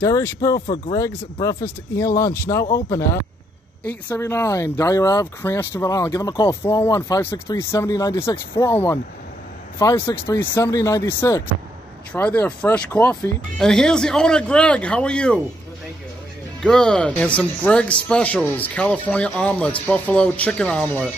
Derek Shapiro for Greg's Breakfast and Lunch, now open at 879 Dyer Ave, Cranston, Rhode Island. Give them a call, 401 563 7096. 401 563 7096. Try their fresh coffee. And here's the owner, Greg. How are you? Thank you. good. And some Greg specials, California omelets, buffalo chicken omelet,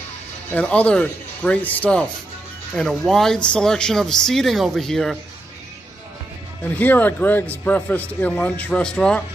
and other great stuff. And a wide selection of seating over here. And here at Greg's Breakfast and Lunch Restaurant,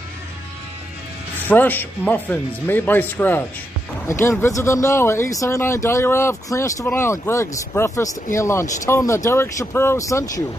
fresh muffins made by scratch. Again, visit them now at 879 Dyer Ave, Cranston, Rhode Island. Greg's Breakfast and Lunch. Tell them that Derek Shapiro sent you.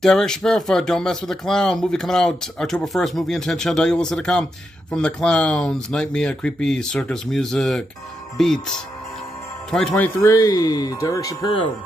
Derek Shapiro for Don't Mess with the Clown. Movie coming out October 1st. Movie intention.ulissa.com. From the Clowns. Nightmare, Creepy, Circus Music, Beats. 2023. Derek Shapiro.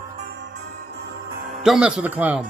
Don't Mess with the Clown.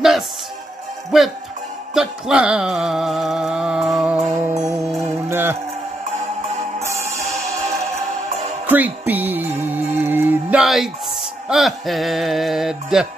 Mess with the clown. Creepy nights ahead.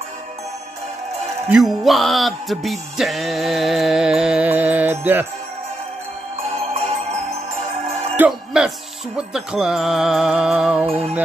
You want to be dead. Don't mess with the clown.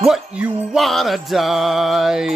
What you wanna die?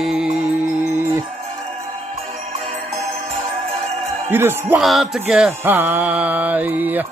You just want to get high.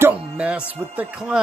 Don't mess with the clown.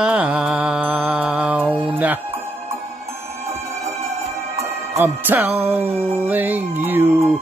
I'm telling you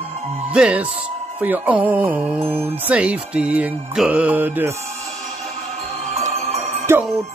this for your own safety and good. Don't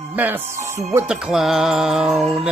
mess with the clown.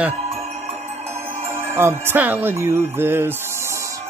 I'm telling you this.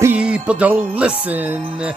People don't listen.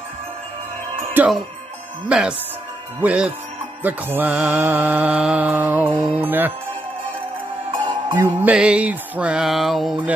Don't mess with the clown. You may frown.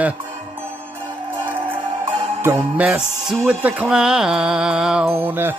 Don't mess with the clown.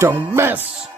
Don't mess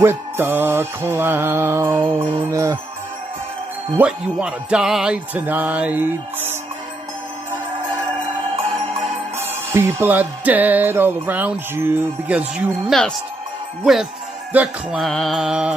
with the clown. What you want to die tonight? People are dead all around you because you messed with the clown.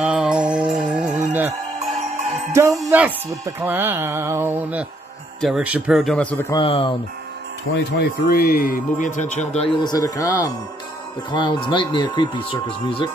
Don't mess with the clown. Derek Shapiro, Don't Mess with the Clown. 2023, movie intention.ulsa.com. The Clown's Nightmare Creepy Circus Music.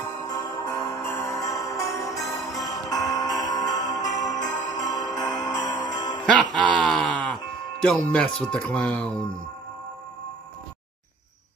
Ha ha! Don't mess with the clown.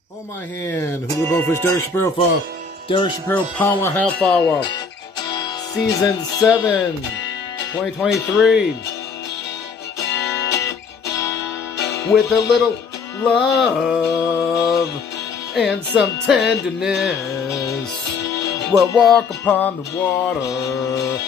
Hold my hand. Hula Bowfish, Derek Shapiro for Derek Shapiro Power Half Hour. Season 7, 2023. With a little love and some tenderness. We'll walk upon the water.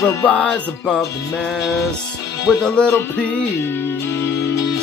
We'll rise above the mess with a little peace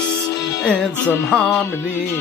and some harmony.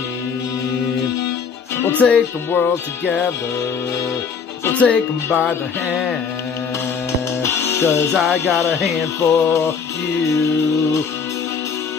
We'll take the world together. We'll take them by the hand. Cause I got a hand for you.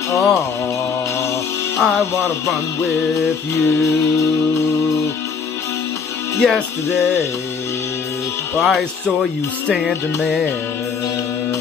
Oh, I wanna run with you. Yesterday, I saw you standing there.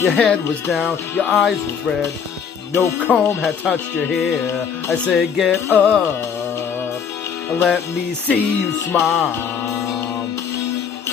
Your head was down, your eyes were red. No comb had touched your hair. I said, get up and let me see you smile.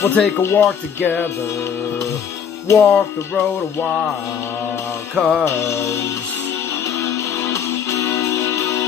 We'll take a walk together, walk the road a while, cause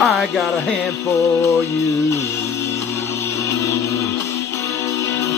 I got a hand for you.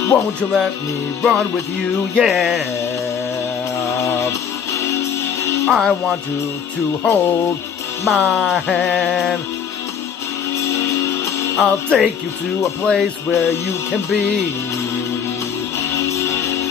Won't you let me run with you? Yeah. I want you to hold my hand. I'll take you to a place where you can be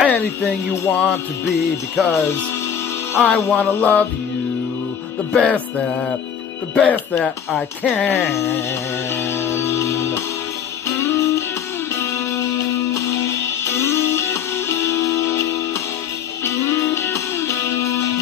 anything you want to be because I want to love you the best that the best that I can.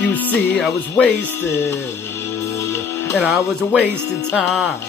You see, I was wasted, and I was a wasting time.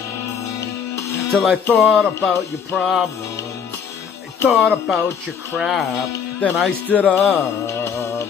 till I thought about your problems. I thought about your crap. Then I stood up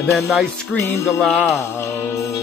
and then I screamed aloud.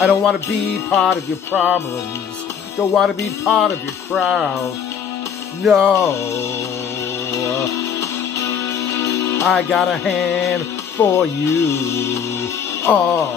I don't want to be part of your problems. Don't want to be part of your crowd. No. I got a hand for you. Oh,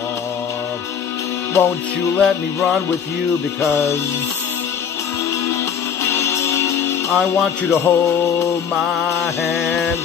won't you let me run with you because I want you to hold my hand.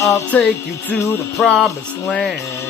I'll take you to the promised land.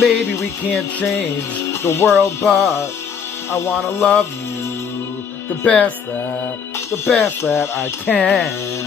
Maybe we can't change the world, but I want to love you the best that, the best that I can.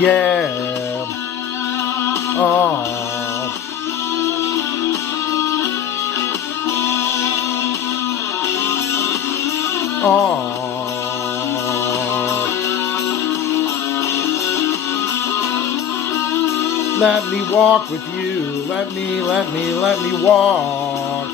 Yeah. Oh. Oh. Let me walk with you. Let me, let me, let me walk.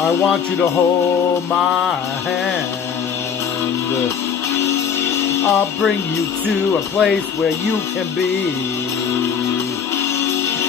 I want you to hold my hand. I'll bring you to a place where you can be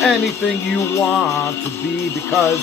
anything you want to be because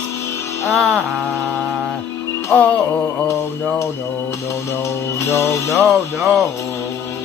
I. Oh, oh, oh, no, no, no, no, no, no, no.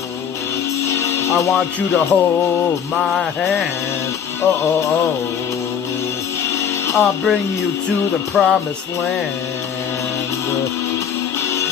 I want you to hold my hand. Oh, oh, oh. I'll bring you to the promised land.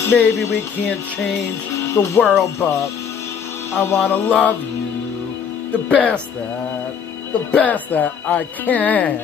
Maybe we can't change the world, but I want to love you the best that, the best that I can.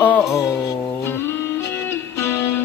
Oh, oh.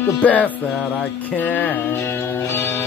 The best that I can.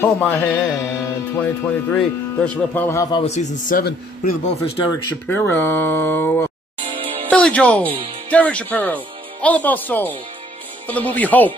Hold my hand, 2023. There's Red Power Half Hour Season 7. Putting the Bullfish, Derek Shapiro. Billy Joel, Derek Shapiro, All About Soul, from the movie Hope.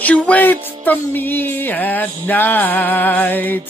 She waits for me at night.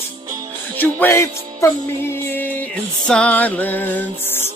She waits for me in silence.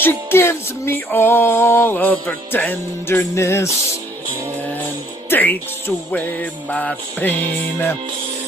She gives me all of her tenderness and takes away my pain.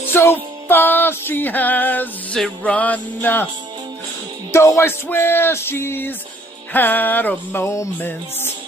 So far she has it run. Though I swear she's had her moments,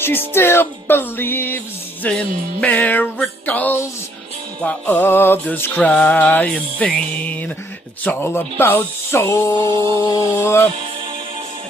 she still believes in miracles while others cry in vain. It's all about soul.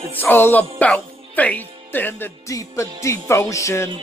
It's all about faith and the deeper devotion.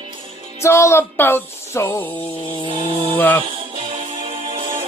It's all about soul.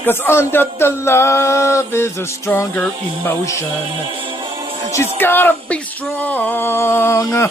Cause under the love is a stronger emotion. She's gotta be strong.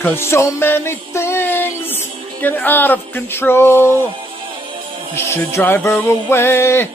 Cause so many things get out of control. Should drive her away.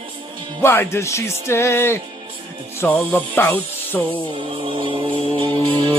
Why does she stay? It's all about soul. She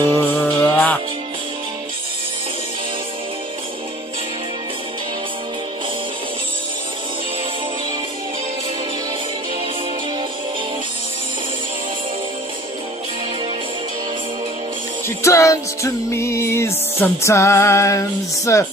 turns to me sometimes uh,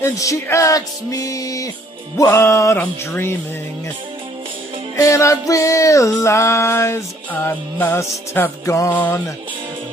and she asks me what I'm dreaming. And I realize I must have gone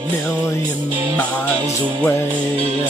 million miles away.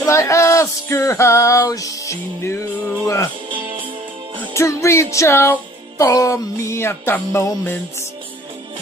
And I ask her how she knew to reach out for me at that moment.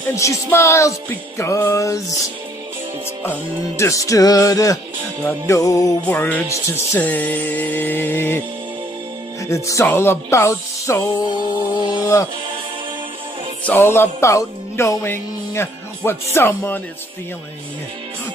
And she smiles because it's understood. There are no words to say. It's all about soul. It's all about knowing what someone is feeling.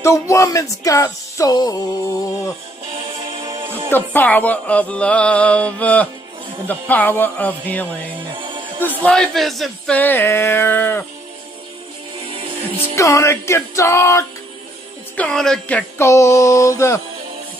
The woman's got soul. The power of love and the power of healing. This life isn't fair. It's gonna get dark. It's gonna get cold.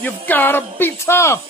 You've gotta be tough,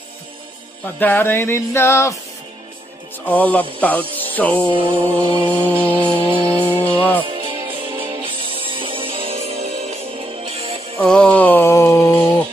but that ain't enough. It's all about soul. Oh,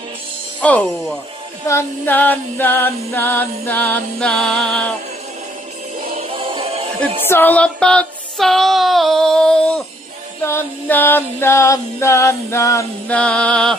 oh, na na na na na na. It's all about soul. Na na na na na na.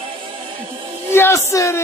Yes, it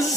is.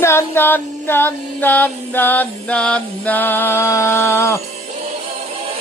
Na na na na na na na.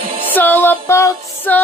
It's all about soul.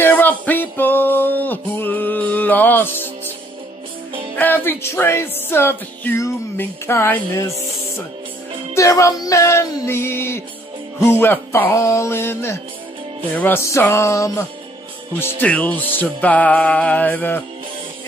There are people who lost every trace of human kindness. There are many who have fallen. There are some who still survive.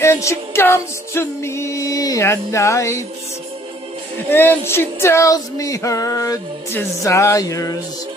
And she comes to me at night and she tells me her desires.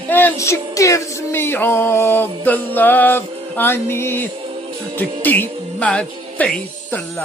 And she gives me all the love I need to keep my faith alive.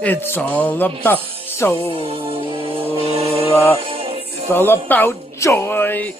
It's all about soul. It's all about joy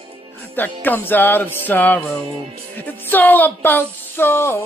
that comes out of sorrow. It's all about soul.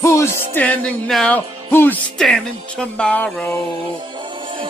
Who's standing now? Who's standing tomorrow?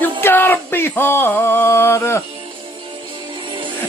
You've gotta be hard.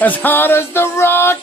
As hard as the rock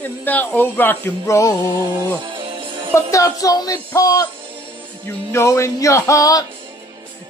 in that old rock and roll. But that's only part you know in your heart.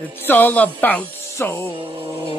It's all about soul.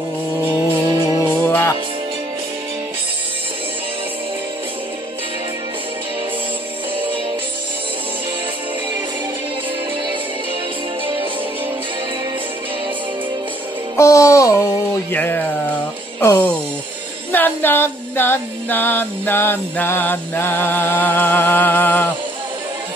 Oh yeah. Oh. Na na na na na na na.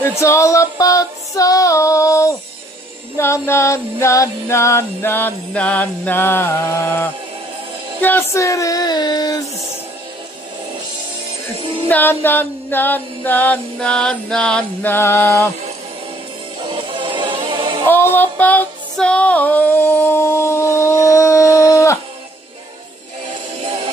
It's all about soul. Na na na na na na na. Yes it is. Na na na na na na na. All about soul.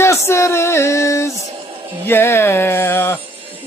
Yes, it is. Yeah.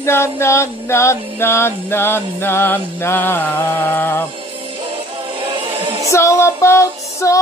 Na na na na na na na. It's all about soul.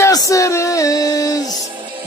Yes, it is.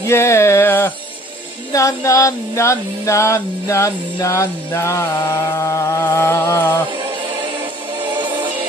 Yeah. Na na na na na na na.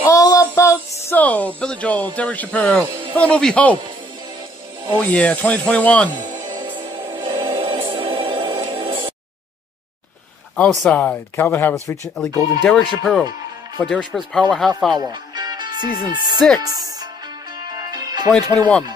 All about soul. Billy Joel, Derek Shapiro for the movie Hope. Oh yeah, 2021. Outside, Calvin Harris featuring Ellie Goulding, Derek Shapiro for Derek Shapiro's Power Half Hour, Season 6, 2021.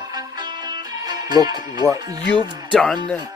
Look what you've done.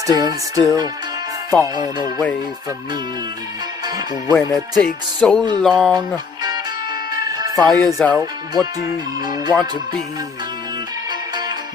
Stand still, falling away from me. When it takes so long, fire's out. What do you want to be?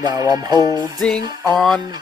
Now I'm holding on.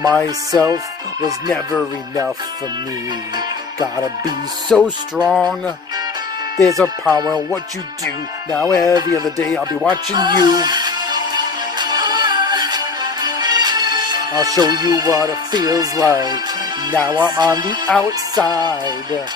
Myself was never enough for me. Gotta be so strong. There's a power what you do. Now every other day I'll be watching you. I'll show you what it feels like. Now I'm on the outside.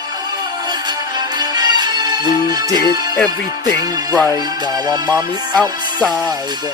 We did everything right. Now I'm on the outside.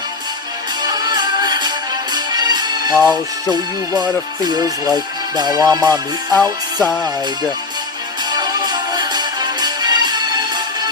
I'll show you what it feels like. Now I'm on the outside.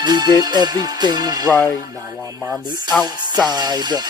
We did everything right. Now I'm on the outside.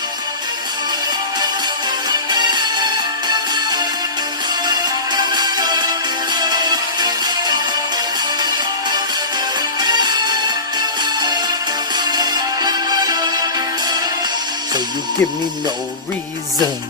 You give me no reason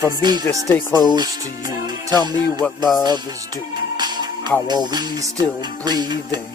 for me to stay close to you. Tell me what love is due. How are we still breathing?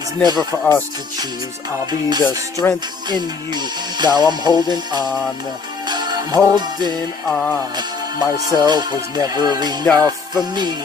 It's never for us to choose. I'll be the strength in you. Now I'm holding on. I'm holding on. Myself was never enough for me.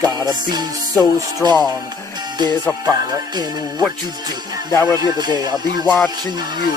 Gotta be so strong. There's a power in what you do. Now every other day I'll be watching you.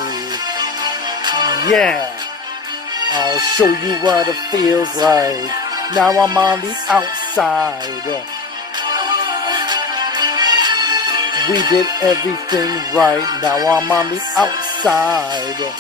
Yeah. I'll show you what it feels like. Now I'm on the outside. We did everything right. Now I'm on the outside.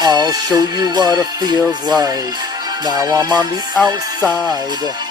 I'll show you what it feels like. Now I'm on the outside.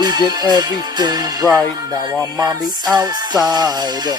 We did everything right. Now I'm on the outside.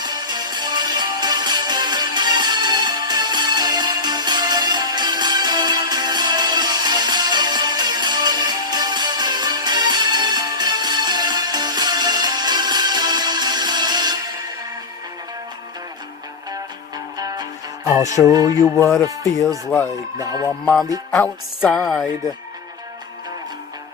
I'll show you what it feels like. Now I'm on the outside.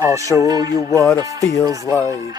I'll show you what it feels like.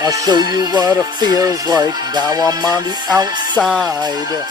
I'll show you what it feels like. Now I'm on the outside.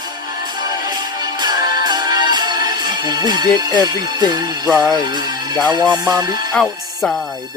We did everything right. Now I'm on the outside.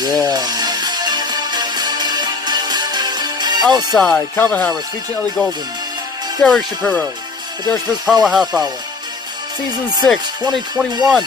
Yeah. Outside, Calvin Harris featuring Ellie Goulding, Derek Shapiro, the Derek Smith Power Half Hour, Season 6, 2021.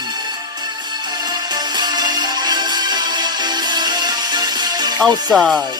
Outside.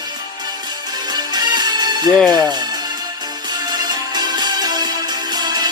Yeah.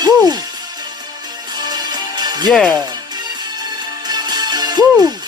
Woo! Yeah. Woo!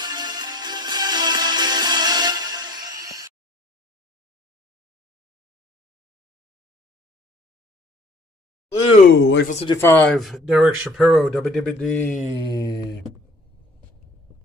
Blue, Eiffel 65, Derek Shapiro, WWD.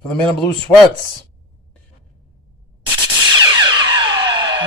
For the man in blue sweats.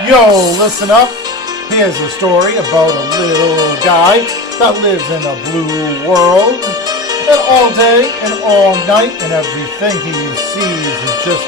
Yo, listen up. Here's a story about a little guy that lives in a blue world. And all day and all night, and everything he sees is just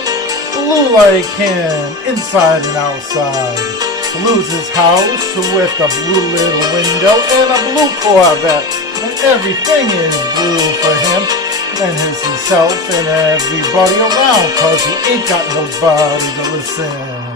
blue like him, inside and outside. His house with a blue little window and a blue Corvette. And everything is blue for him and his himself and everybody around cause he ain't got nobody to listen.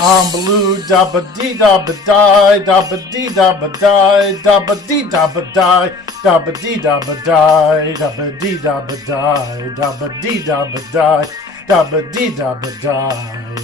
I'm blue, dabba dee dabba die, dabba dee dabba die, dabba dee dabba die, dabba dee dabba die, dabba dee dabba die, dabba dee dabba die, dabba dee dabba die.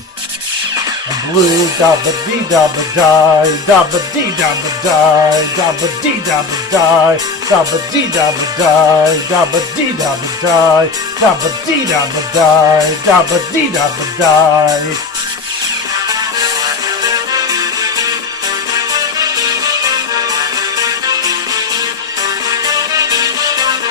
I'm blue, dabba dee dabba die, dabba dee dabba die, dabba dee dabba die, dabba dee dabba die, dabba dee dabba die, dabba dee dabba die, dabba dee dabba die.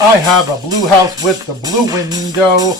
I have a blue house with the blue window.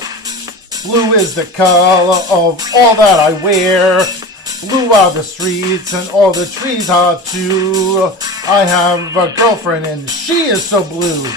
Blue is the color of all that I wear. Blue are the streets and all the trees are too. I have a girlfriend and she is so blue.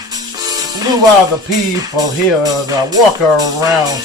Blue are the people here that walk around.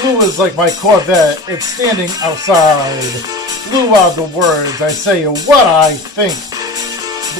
Blue is like my Corvette, it's standing outside. Blue are the words I say what I think.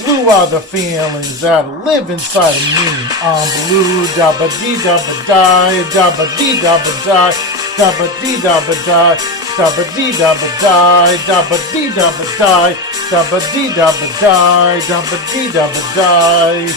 Blue are the feelings that live inside of me. I'm blue, dabba dee dabba die, dabba dee dabba die, dabba dee dabba die, dabba dee dabba die, dabba dee dabba die, dabba dee dabba die, dabba dee dabba die.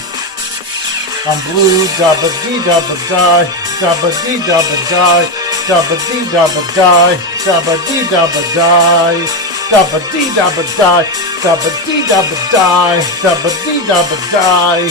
I'm blue, dabba dee dabba die, dabba dee dabba die, dabba dee dabba die, dabba dee dabba die, dabba dee dabba die, dabba dee dabba die, dabba dee dabba die.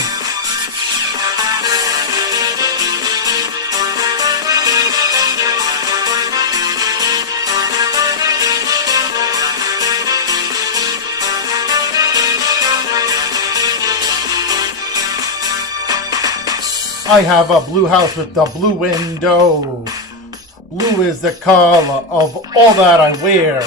I have a blue house with a blue window. Blue is the color of all that I wear.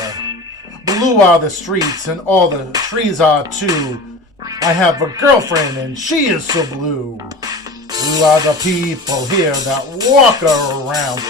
Blue are the streets and all the trees are too. I have a girlfriend and she is so blue. Blue are the people here that walk around.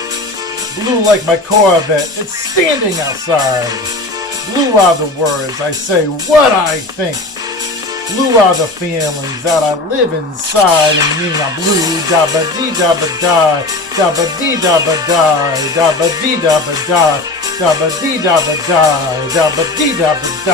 Blue like my Corvette, it's standing outside. Blue are the words I say what I think. Blue are the feelings that I live inside and me I'm blue dabba dee dabba die dabba dee dabba die dabba dee dabba die dabba dee dabba die dabba dee dabba die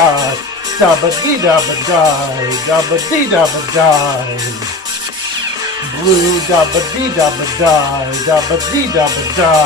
dabba dee dabba die dabba dee dabba die Blue dabba dee dabba die dabba dee dabba die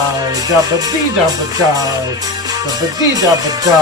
dabba dee dabba die dabba dee dabba die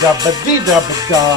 dabba dee dabba die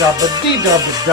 dabba dee dabba die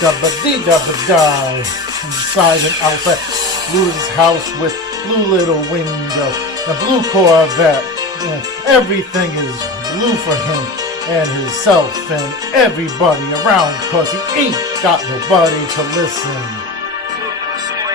dabba dee dabba die inside an outfit blue's house with blue little window a blue corvette Yeah, everything is blue for him and himself and everybody around cause he ain't got nobody to listen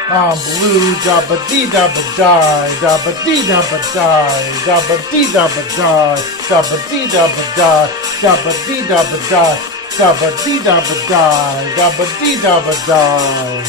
I'm blue, dabba dee dabba die, dabba dee dabba die, dabba dee dabba die, dabba dee dabba die, dabba dee dabba die, dabba dee dabba die, dabba dee dabba die.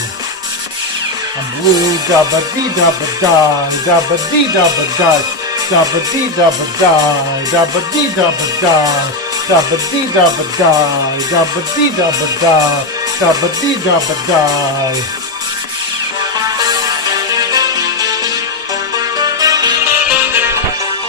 I'm blue, dabba dee dabba die, dabba dee dabba die, dabba dee dabba die, dabba dee dabba die, dabba dee dabba die, dabba dee dabba die, dabba dee dabba die.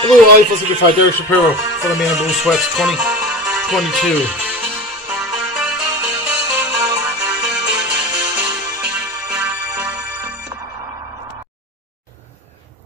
Blue Life was a fight. Derek Shapiro for the Man Blue Sweats 2022.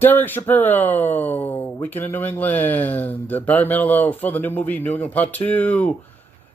Derek Shapiro, Weekend in New England. Barry Manilow for the new movie New England Part 2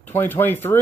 2023.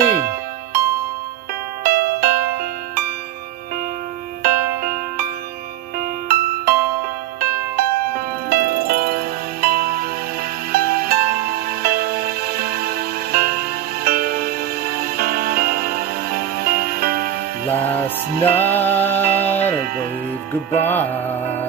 Last night I waved goodbye.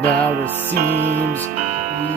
Now it seems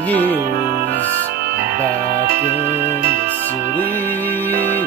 years back in the city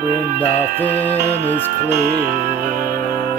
where nothing is clear.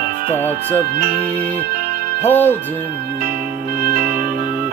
The thoughts of me holding you,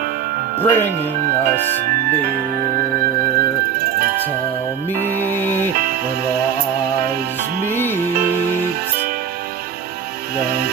bringing us near. And tell me when our eyes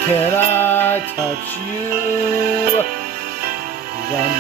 can I touch you?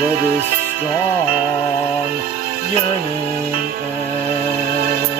Will this strong yearning end?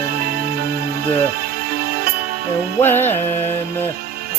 And when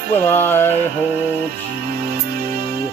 will I hold you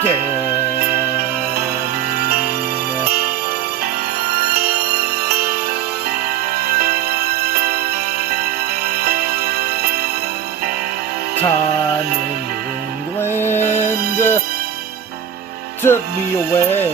again? time took me away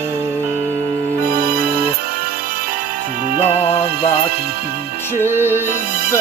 to long rocky beaches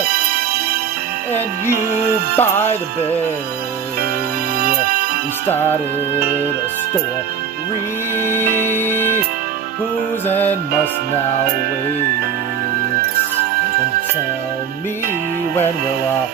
and you by the bay. We started a story whose end must now wait. And tell me when will our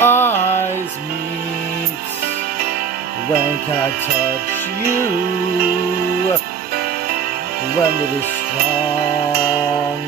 eyes meet? When can I touch you? When will this strong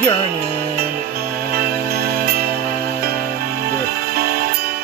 yearning end?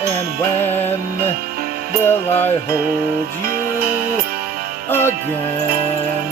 And when will I hold you again?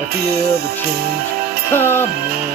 I feel the change coming.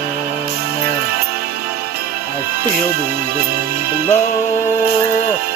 I feel the wind blow.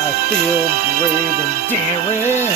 I feel brave and daring.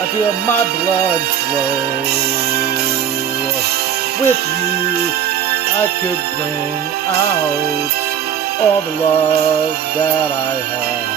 I feel my blood flow. With you, I could bring out all the love that I have.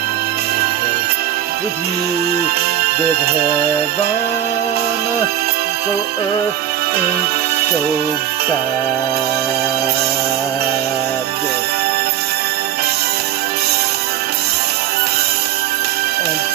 With you, there's heaven, so earth ain't so bad.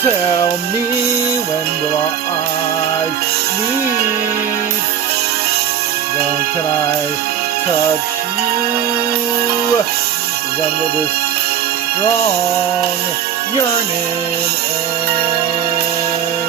Tell me when will our eyes meet? When can I touch you? When will this strong yearning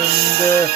end?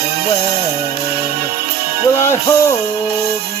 And when will I hold you?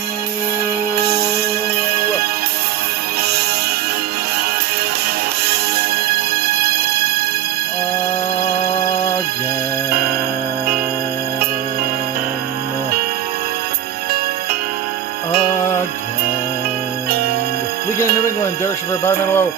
Derek Shapiro, Bob Manilow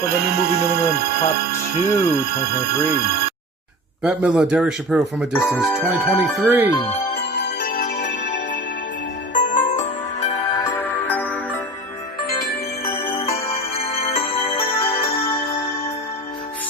for the new movie England Part 2, 2023. Bette Midler, Derek Shapiro from a Distance, 2023.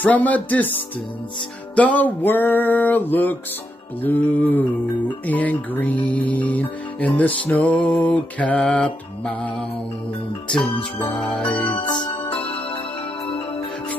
From a distance, the world looks blue and green, and the snow capped mountains rise.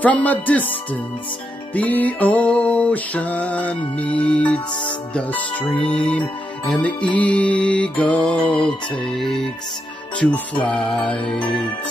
From a distance, the ocean meets the stream, and the eagle takes to flight.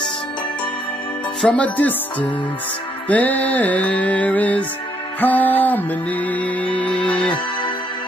From a distance, there is harmony,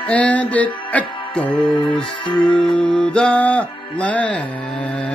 and it echoes through the land.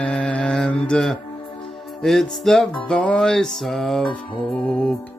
It's the voice of hope.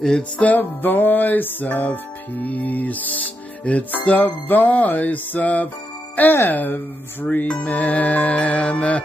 It's the voice of peace. It's the voice of every man.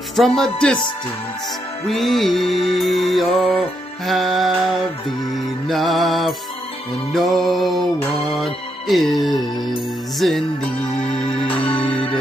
From a distance, we all have enough, and no one is in need.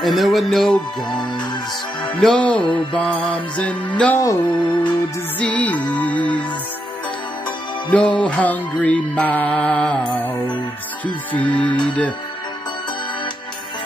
And there were no guns, no bombs, and no disease. No hungry mouths to feed.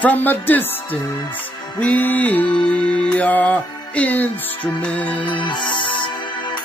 From a distance, we are instruments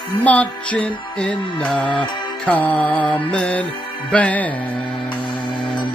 marching in a common band,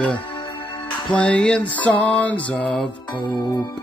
playing songs of hope,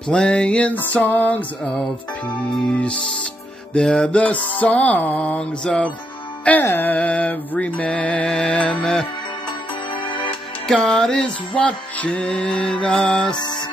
playing songs of peace. They're the songs of every man. God is watching us.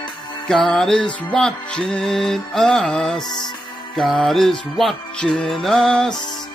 God is watching us. God is watching us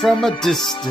from a distance.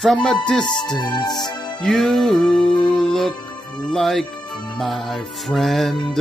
From a distance, you look like my friend,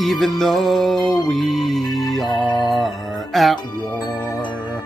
even though we are at war.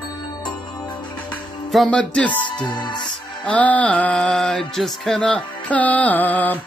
From a distance, I just cannot comprehend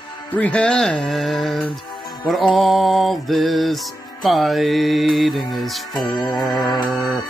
what all this fighting is for.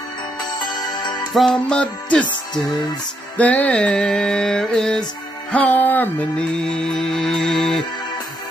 From a distance, there is harmony,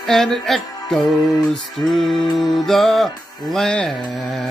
and it echoes through the land.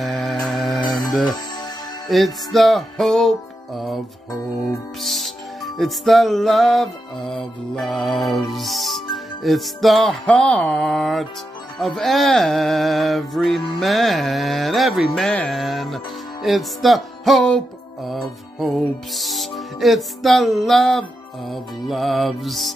It's the hope of hopes, it's the love of loves, it's the heart of every man, every man. It's the hope of hopes. It's the love of loves.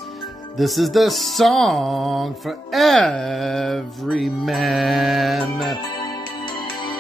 This is the song for every man.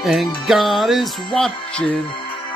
And God is watching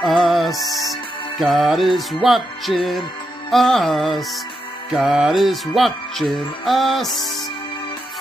us. God is watching us. God is watching us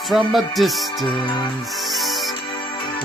from a distance.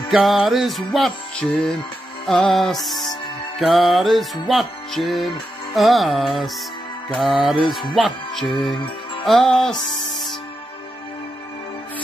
God is watching us. God is watching us. God is watching us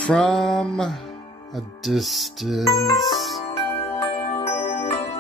from a distance.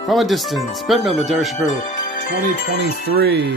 From a distance. Ben Miller, Derek Shapiro, 2023.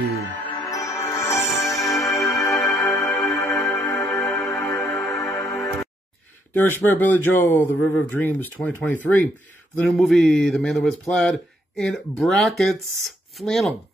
Derek Shapiro, Billy Joel, The River of Dreams, 2023. For the new movie, The Man That Was Plaid, in brackets, flannel.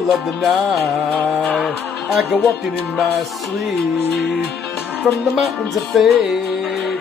Middle of the night, I go walking in my sleep from the mountains of faith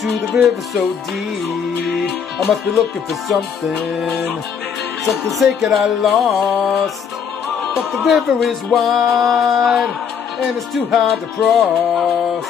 to the river so deep. I must be looking for something, something sacred I lost. But the river is wide and it's too hard to cross.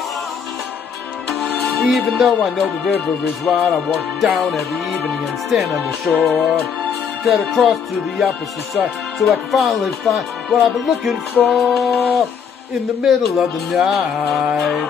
Even though I know the river is wide, I walk down every evening and stand on the shore. Try to cross to the opposite side so I can finally find what I've been looking for. In the middle of the night,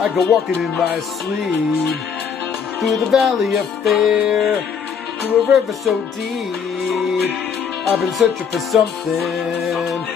I go walking in my sleep through the valley of fear, through a river so deep. I've been searching for something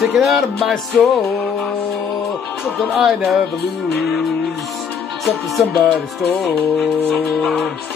taken out of my soul, something I never lose, something somebody stole.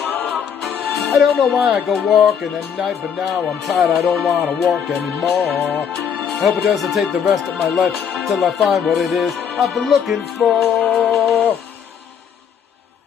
I don't know why I go walking at night, but now I'm tired. I don't want to walk anymore. I hope it doesn't take the rest of my life till I find what it is I've been looking for.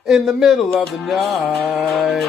In the middle of the night,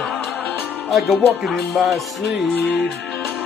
I go walking in my sleep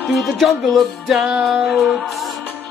through the jungle of doubts,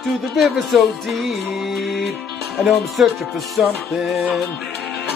to the river so deep. I know I'm searching for something,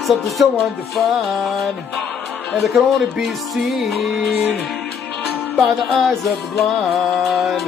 something so undefined, and it can only be seen by the eyes of the blind.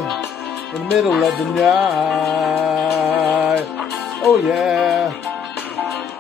In the middle of the night, oh yeah,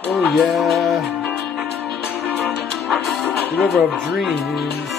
oh yeah the river of dreams.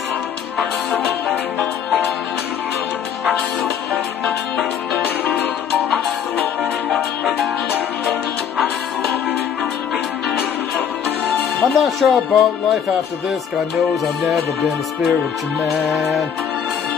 I'm not sure about life after this. God knows I've never been a spiritual man.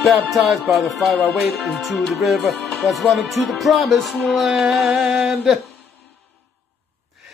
Baptized by the fire, I wade into the river that's running to the promised land.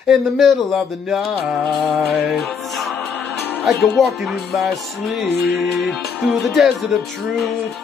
In the middle of the night. I go walking in my sleep through the desert of truth,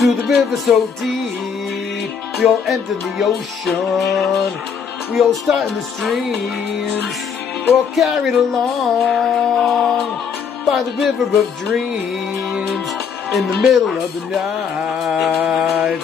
to the river so deep. We all end in the ocean, we all start in the streams, we're carried along by the river of dreams in the middle of the night.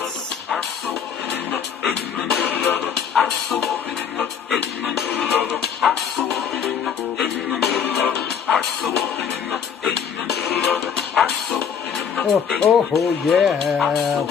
Oh, oh, oh, yeah.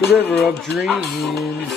The river of dreams.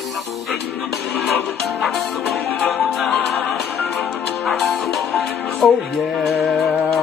Oh, yeah.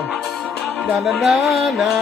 Na, na, na, na.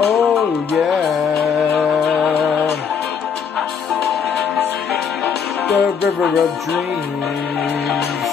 Oh, yeah. The river of dreams.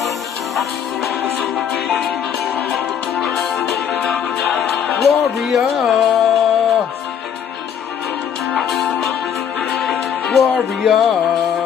Warrior. Warrior.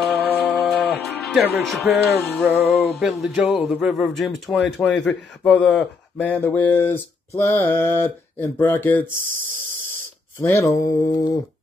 Derek Shapiro, Billy Joel, The River of Dreams 2023 for the man that wears plaid in brackets flannel.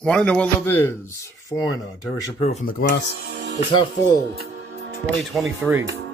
Want to know what love is? Foreigner, Derek Shapiro from The Glass is half full 2023.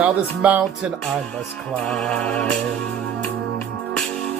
Now, this mountain I must climb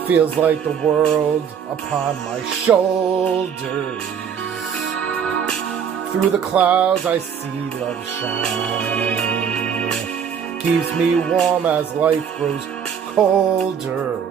feels like the world upon my shoulders. Through the clouds, I see love shine. Keeps me warm as life grows colder.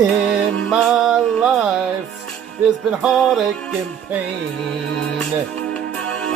In my life, there's been heartache and pain.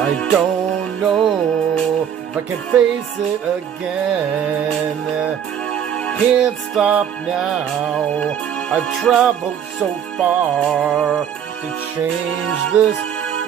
I don't know if I can face it again. Can't stop now. I've traveled so far to change this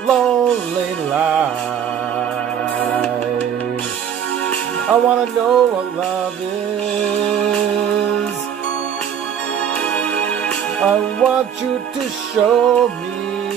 lonely life. I want to know what love is. I want you to show me.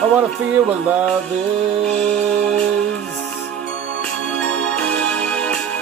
I want to feel what love is.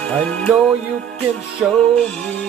I know you can show me.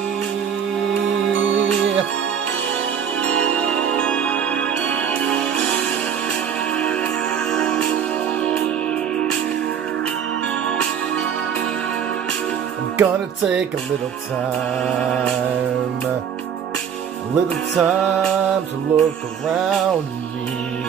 I'm gonna take a little time, a little time to look around me.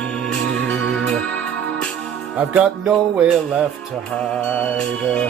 I've got nowhere left to hide. Uh,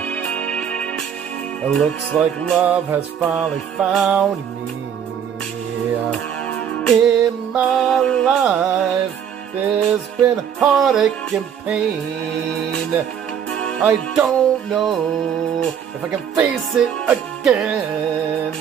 it looks like love has finally found me. In my life, there's been heartache and pain. I don't know if I can face it again.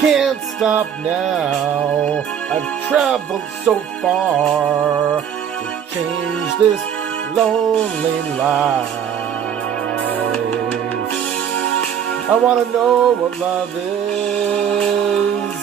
Can't stop now. I've traveled so far to change this lonely life. I want to know what love is.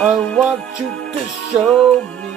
I want you to show me.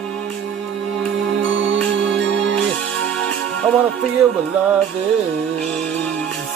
I want to feel what love is.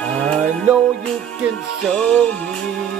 I know you can show me.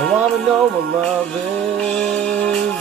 I want to know what love is.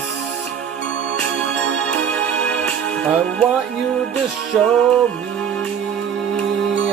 I want you to show me.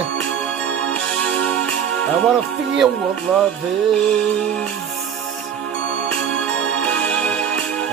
I want to feel what love is.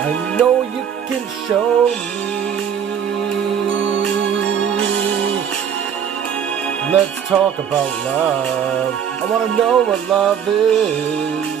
I know you can show me. Let's talk about love. I want to know what love is.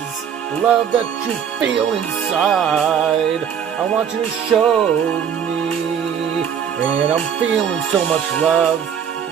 Love that you feel inside. I want you to show me. And I'm feeling so much love.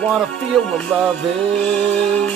Want to feel what love is.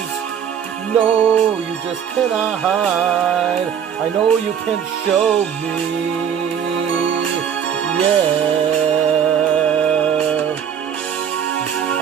No, you just cannot hide. I know you can show me. Yeah.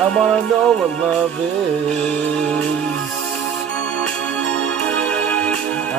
I wanna know what love is.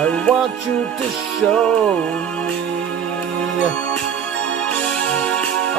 I want you to show me.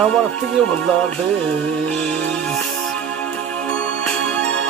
I wanna feel what love is.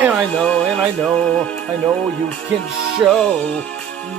And I know, and I know, I know you can show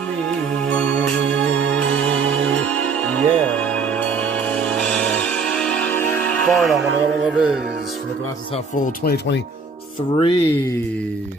me. Yeah. Foreigner what love is from the Glasses Half Full 2023.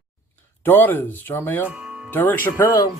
Daughters, John Mayer, Derek Shapiro,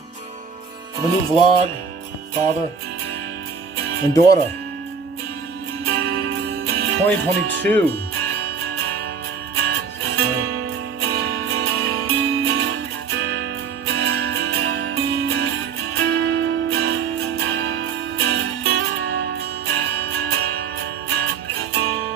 the new vlog, father and daughter. 2022.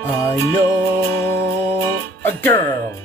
I know a girl.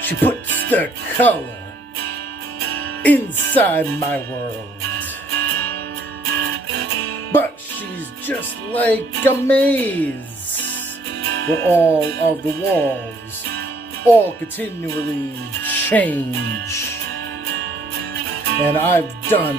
She puts the color inside my world. But she's just like a maze where all of the walls all continually change. And I've done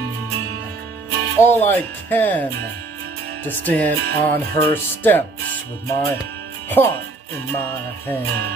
all I can to stand on her steps with my heart in my hands.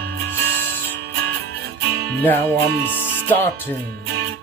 Now I'm starting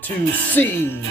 to see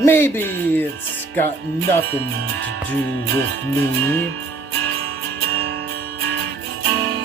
maybe it's got nothing to do with me.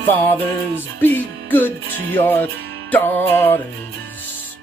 Fathers, be good to your daughters.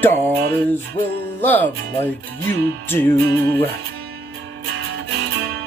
Daughters will love like you do.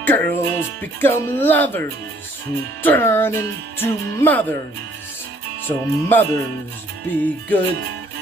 Girls become lovers who turn into mothers. So, mothers, be good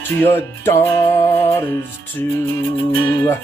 to your daughters too.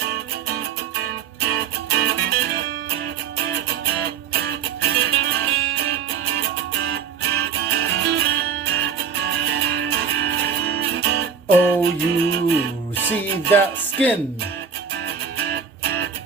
Oh, you see that skin?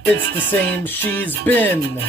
It's the same she's been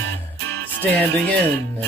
standing in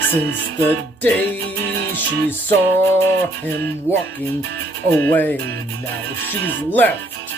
since the day she saw him walking away. Now she's left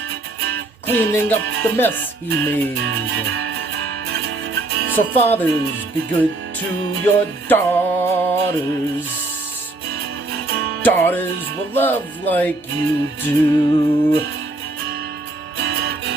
cleaning up the mess he made. So, fathers, be good to your daughters. Daughters will love like you do.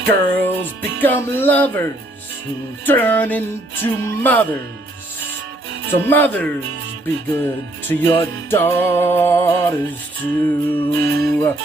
Girls become lovers who turn into mothers. So, mothers, be good to your daughters too.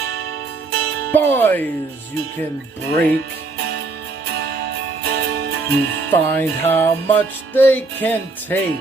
Boys, you can break. You find how much they can take.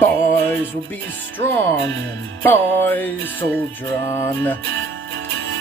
Boys will be strong and boys soldier on.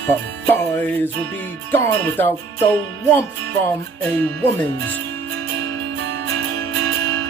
But boys will be gone without the warmth from a woman's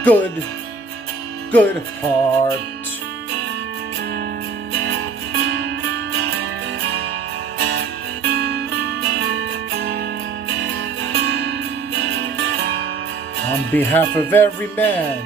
good, good heart. On behalf of every man,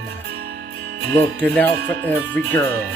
looking out for every girl,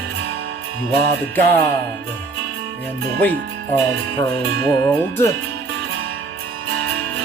you are the God and the weight of her world.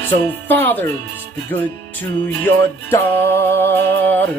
So, fathers, be good to your daughters.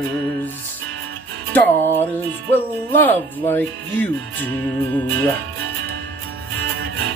Daughters will love like you do.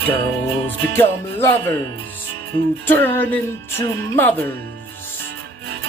Girls become lovers who turn into mothers.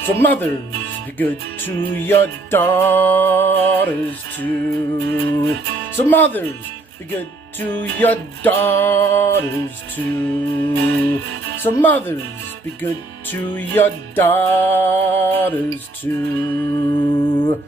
So, mothers, be good to your daughters too. So, mothers, be good to your daughters too. So, mothers, be good to your daughters too.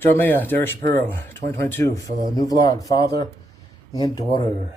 John Mayer, Derek Shapiro, 2022, for the new vlog, Father and Daughter.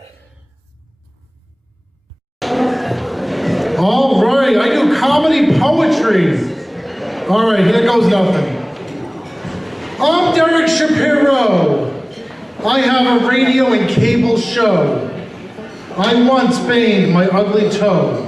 All right, I do comedy poetry. All right, here goes nothing. I'm Derek Shapiro. I have a radio and cable show. I once banged my ugly toe.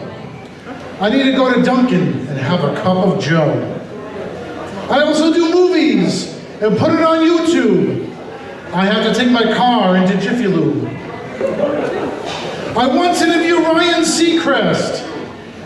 I need to go to Dunkin' and have a cup of Joe. I also do movies and put it on YouTube. I have to take my car into Jiffy Lube. I once interviewed Ryan Seacrest.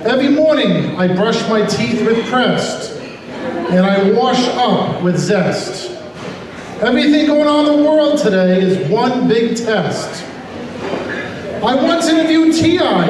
Every morning I brush my teeth with Crest and I wash up with zest. Everything going on in the world today is one big test. I once interviewed T.I.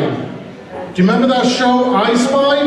Do you remember that show, I Spy?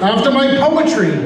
After my poetry,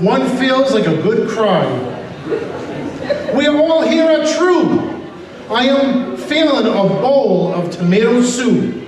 one feels like a good cry. We are all here at True. I am feeling a bowl of tomato soup.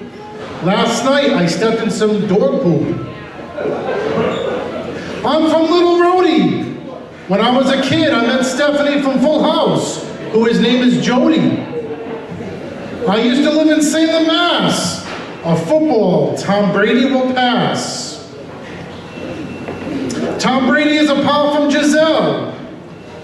Last night I stepped in some dog poop. I'm from Little Rhody. When I was a kid, I met Stephanie from Full House, who his name is Jodie. I used to live in Salem, Mass. A football, Tom Brady will pass. Tom Brady is apart from Gisele.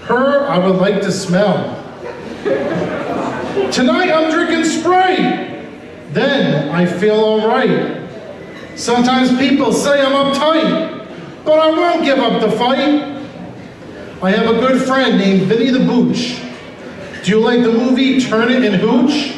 Her, I would like to smell. Tonight I'm drinking Sprite. Then I feel all right. Sometimes people say I'm uptight, but I won't give up the fight. I have a good friend named Vinny the Booch. Do you like the movie Turner & Hooch?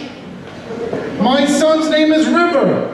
My son's name is River.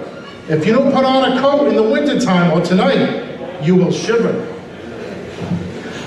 If you don't put on a coat in the wintertime or tonight, you will shiver.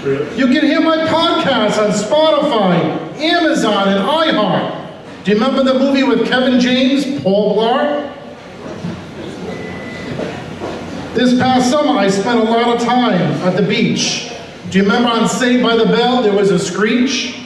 You can hear my podcast on Spotify, Amazon, and iHeart. Do you remember the movie with Kevin James, Paul Blart? This past summer, I spent a lot of time at the beach. Do you remember on Saved by the Bell, there was a screech?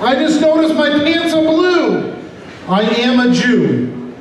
I just noticed my pants are blue. I am a Jew.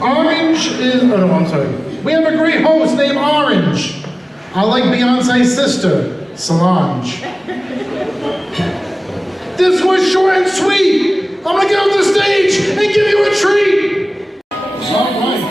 Orange is, oh no, I'm sorry. We have a great host named Orange. I like Beyonce's sister, Solange. this was short and sweet. I'm gonna get off the stage and give you a treat. All right.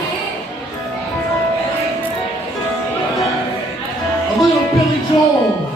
A little Billy Joel.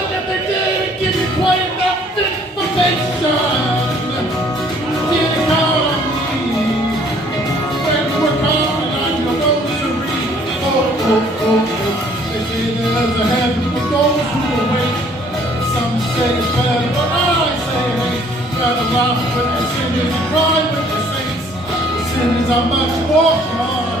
I must walk on.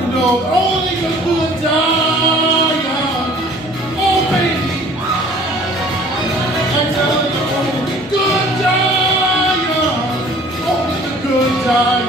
You know, only the good die young. Oh, baby. I tell you, only the good die young. Only the good die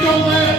don't let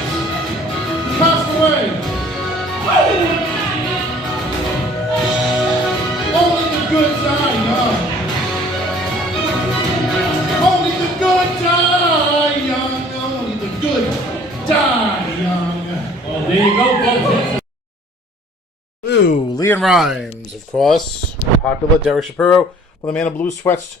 Rhymes, of course. Popular Derek Shapiro with the Man in Blue Sweats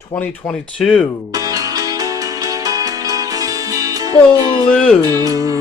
2022. Blue.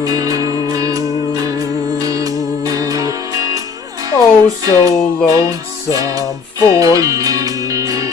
Oh, so lonesome for you.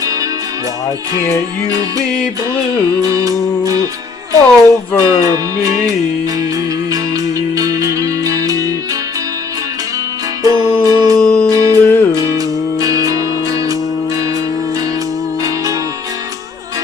Why can't you be blue over me?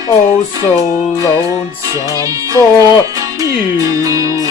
Oh, so lonesome for you.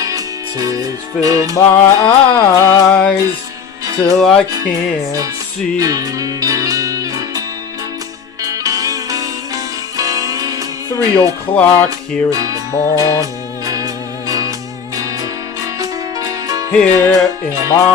Tears fill my eyes till I can't see. Three o'clock here in the morning. Here am I,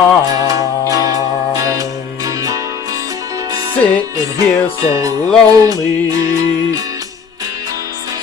sitting here so lonely,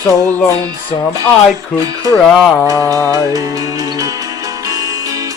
so lonesome I could cry.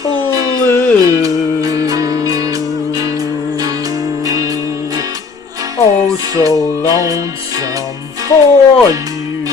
Blue, oh so lonesome for you.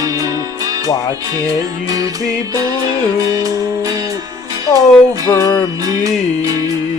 Why can't you be blue over me?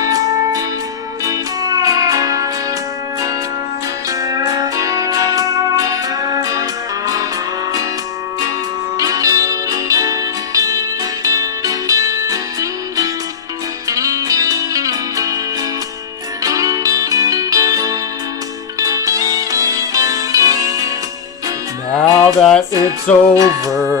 Now that it's over,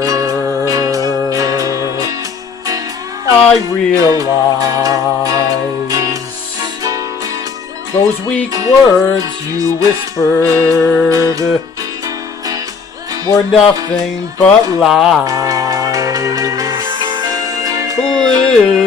I realize those weak words you whispered were nothing but lies. Blue,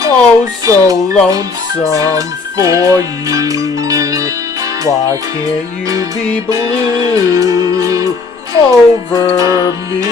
oh so lonesome for you. Why can't you be blue over me?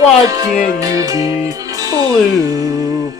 Why can't you be blue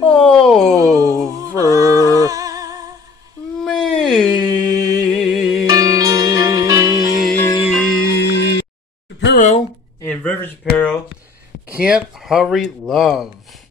over me? Shapiro And River Shapiro. can't hurry love.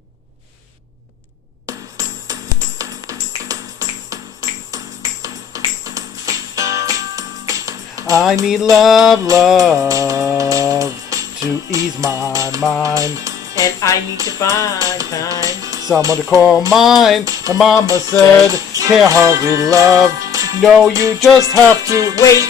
I need love, love to ease my mind. And I need to find time. Someone to call mine. My mama said, can't hurry love. No, you just have to wait.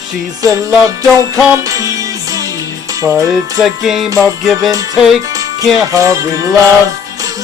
She said, love don't come easy. But it's a game of give and take. Can't hurry love.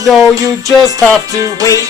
No, you just have to wait.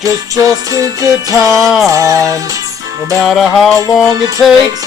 Just, just in good times. No matter how long it takes.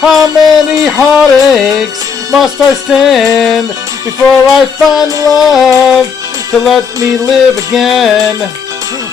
How many heartaches must I stand before I find love to let me live again?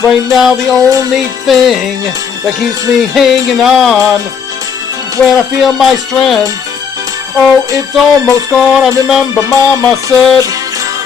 Right now, the only thing that keeps me hanging on when I feel my strength. Oh, it's almost gone. I remember Mama said,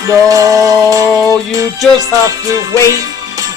No, you just have to wait.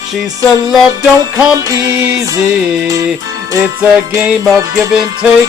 She said, Love don't come easy. It's a game of give and take.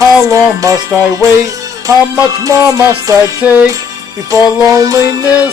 How long must I wait? How much more must I take before loneliness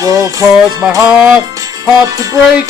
will cause my heart, heart to break?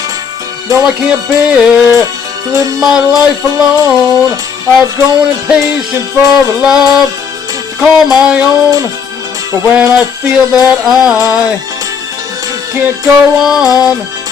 No, I can't bear to live my life alone. I've grown impatient for a love to call my own. But when I feel that I can't go on,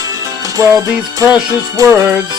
well, these precious words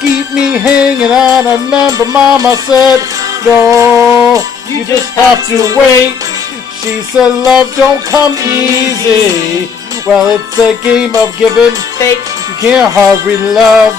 keep me hanging on. I remember Mama said, No, you just have to wait. She said, Love don't come easy. Well, it's a game of give and take. You can't hurry love.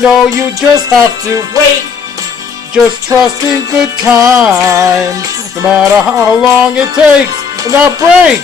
No, you just have to wait. Just trust in good times, no matter how long it takes. And now break.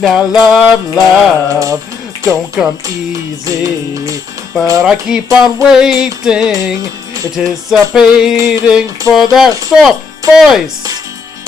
Now love, love, don't come easy. But I keep on waiting, anticipating for that soft voice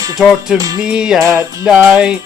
to talk to me at night.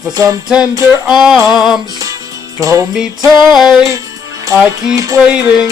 For some tender arms to hold me tight. I keep waiting,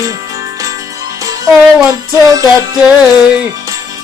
oh, until that day.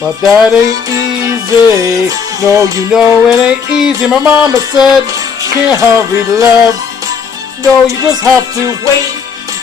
But that ain't easy. No, you know it ain't easy. My mama said, can't hurry love. No, you just have to wait.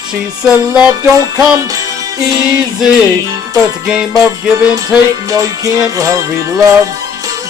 She said love don't come easy, but it's a game of give and take. No, you can't hurry love.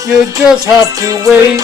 You just have to wait.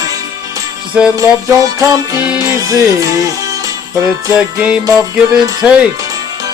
She said love don't come easy, but it's a game of give and take.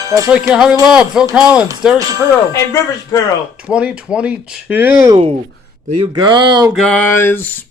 That's why you can't hurry love. Phil Collins, Derek Shapiro, and River Shapiro. 2022. There you go, guys.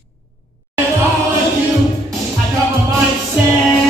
And all of you, I got my mindset.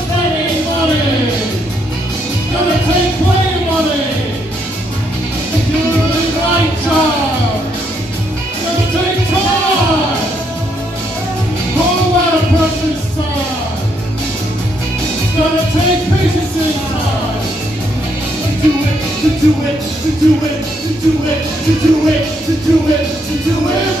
to do it, to do it.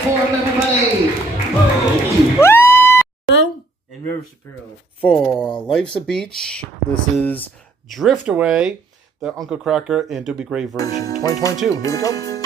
for him, everybody. And River Shapiro. For Life's a Beach, this is Drift Away, the Uncle Kracker and Dobie Gray version. 2022. Here we go.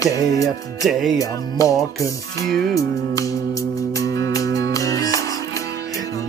Day after day, I'm more confused.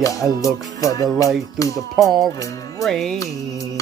Yeah, I look for the light through the pouring rain.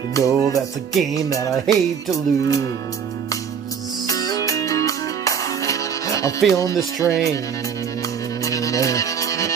You know that's a game that I hate to lose. I'm feeling the strain.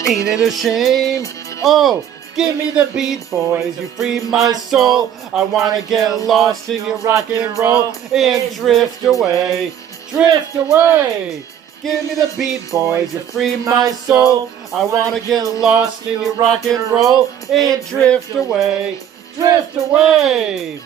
Ain't it a shame? Oh, give me the beat, boys. You free my soul. I wanna get lost in your rock and roll and drift away. Drift away. Give me the beat, boys. You free my soul. I wanna get lost in your rock and roll and drift away. Drift away.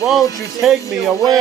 Won't you take me away?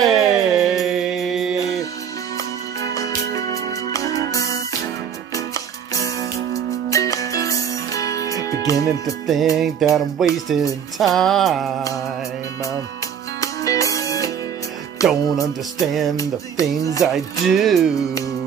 Beginning to think that I'm wasting time. Don't understand the things I do.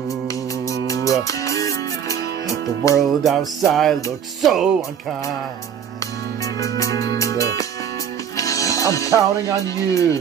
The world outside looks so unkind. I'm counting on you.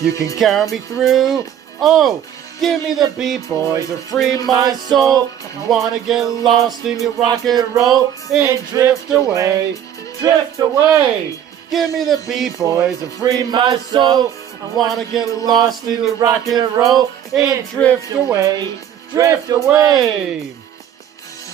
You can carry me through. Oh, give me the beat, boys, and free my soul. I wanna get lost in your rock and roll and drift away, drift away. Give me the beat, boys, and free my soul. I wanna get lost in the rock and roll and drift away, drift away.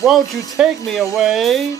Won't you take me away?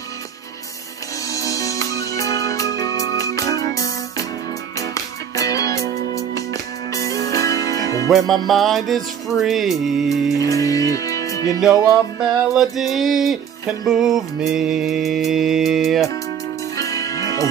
When my mind is free, you know a melody can move me.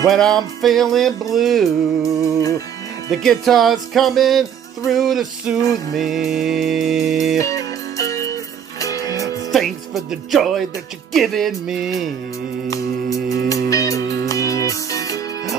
When I'm feeling blue, the guitar's coming through to soothe me. Thanks for the joy that you're giving me.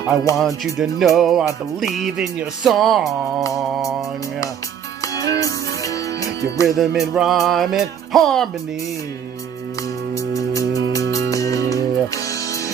I want you to know I believe in your song. Your rhythm and rhyme and harmony.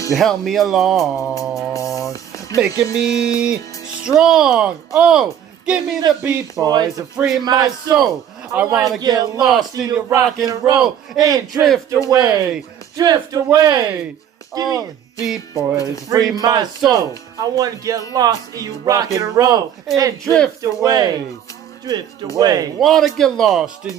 You help me along, making me strong. Oh, give me the beat, boys, and free my soul. I wanna get lost in your rock and roll and drift away, drift away. Oh, beat boys, free my soul. I want to get lost in you Rock and roll and drift away. Drift away. Wanna get lost in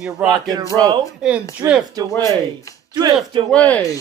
your rock and roll and drift away. Drift away.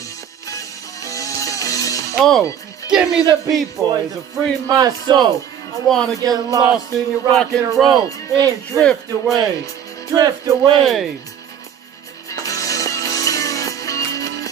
Oh, give me the beat, boys, and free my soul. I wanna get lost in your rock and roll and drift away. Drift away.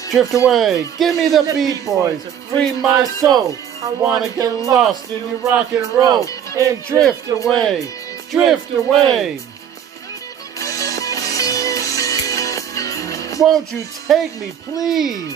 Drift away. Give me the beat, boys, free my soul. I wanna get lost in your rock and roll and drift away. Drift away. Won't you take me, please?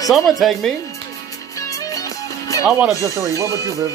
Someone take me. I want to drift away. What about you, Viv?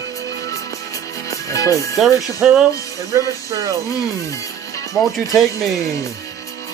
That's right. Derek Shapiro? And River Sparrow. Mmm. Won't you take me?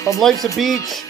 From Life's a Beach,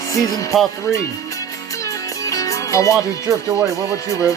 season part three. I want to drift away. What about you, Viv?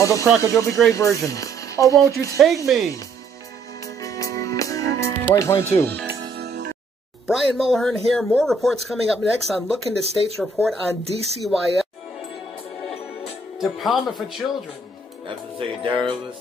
Uncle Kracker Dobie Gray version. Oh, won't you take me? 2022. Brian Mulhern here. More reports coming up next on Look into State's report on DCYF. Department for Children. I have to say, Darius,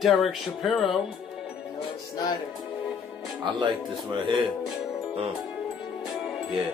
Derek Shapiro. Snyder. I like this right here. Uh, yeah.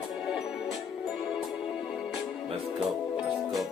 Let's go. Let's go.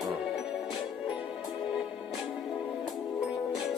Uh.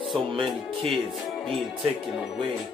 So many kids being taken away,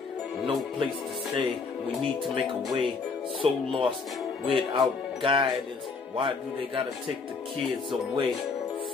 no place to stay. We need to make a way. So lost without guidance. Why do they gotta take the kids away?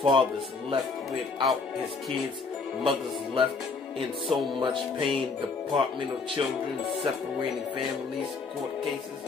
Fathers left without his kids, mothers left in so much pain. Department of Children separating families, court cases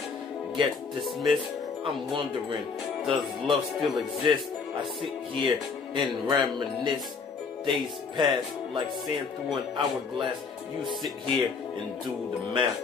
get dismissed. I'm wondering, does love still exist? I sit here and reminisce. Days pass like sand through an hourglass. You sit here and do the math.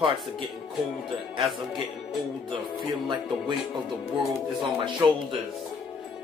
Hearts are getting colder as I'm getting older. Feel like the weight of the world is on my shoulders.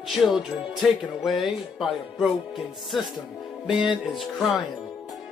Children taken away by a broken system. Man is crying.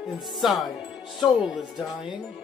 Inside, soul is dying.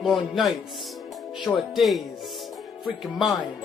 Long nights, short days. Freaking mind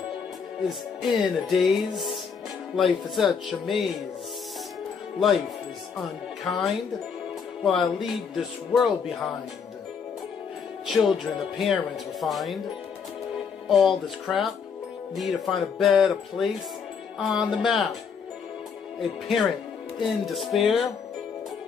is in a daze. Life is such a maze. Life is unkind. while I leave this world behind. Children, the parents will find all this crap. Need to find a better place on the map. A parent in despair.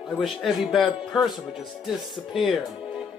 I wish every bad person would just disappear.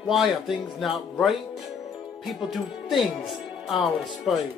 Why are things not right? People do things out of spite.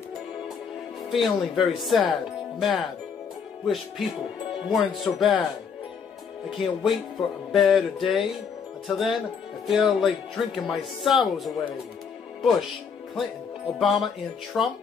Feeling very sad, mad. Wish people weren't so bad. I can't wait for a better day. Until then, feel like drinking my sorrows away. Bush, Clinton, Obama, and Trump.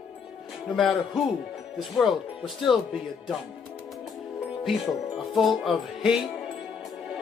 No matter who, this world will still be a dump. People are full of hate.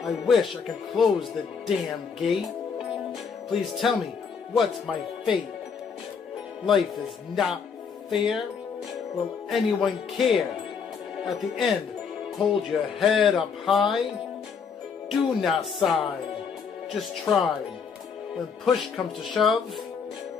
I wish I could close the damn gate. Please tell me what's my fate. Life is not fair. Will anyone care? At the end, hold your head up high. Do not sigh. Just try. When push comes to shove,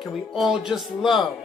can we all just love?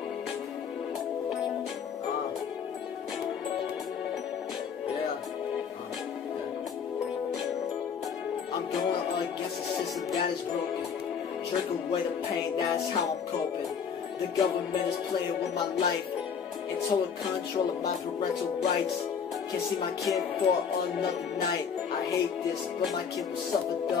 Kid will suffer the.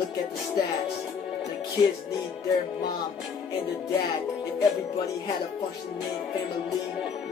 Look at the stats. The kids need their mom and their dad. If everybody had a functioning family,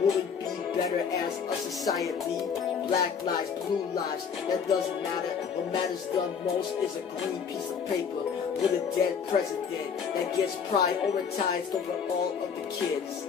would we be better as a society? Black lives, blue lives, that doesn't matter. What matters the most is a green piece of paper with a dead president that gets prioritized over all of the kids.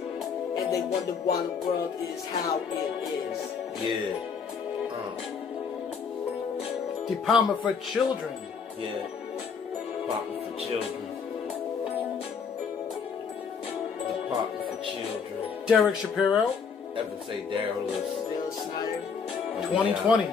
And they wonder why the world is how it is. Yeah. Uh, Department for Children. yeah. Department for Children. Department for Children. Derek Shapiro, Ever say Darylus. Bill Snyder. 2020.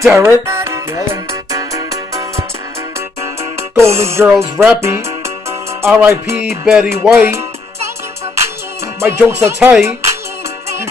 Derek. Yeah. Golden Girls Rappy. R.I.P. Betty White. My jokes are tight.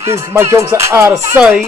His, my jokes are out of sight.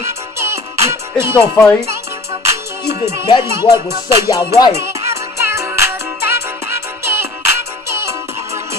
It's no fight. Even Betty White would say y'all right.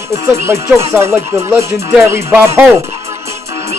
It's like my jokes are like the legendary Bob Hope.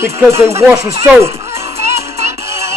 Because they wash with soap.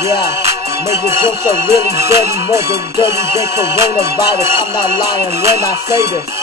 Yeah. Make your jokes are really dirty, more than dirty than coronavirus. I'm not lying when I say this.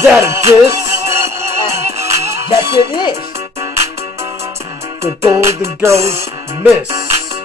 That a diss? Yes, it is. The Golden Girls miss.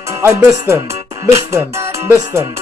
I miss them, miss them, miss them.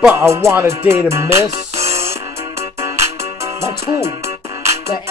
But I want a day to miss. Like who? That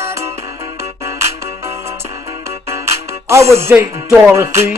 I would date Dorothy.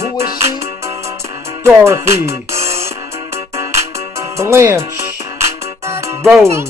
who is she? Dorothy. Blanche. Rose.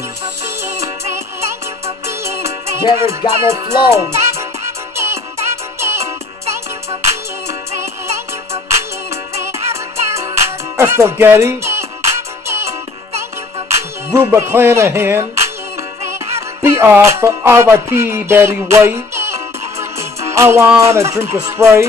Jared got no flow. Estelle Getty. Rue McClanahan. Off for R.I.P. Betty White. I wanna drink a Sprite.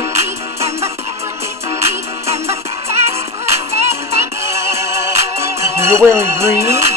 You're wearing green.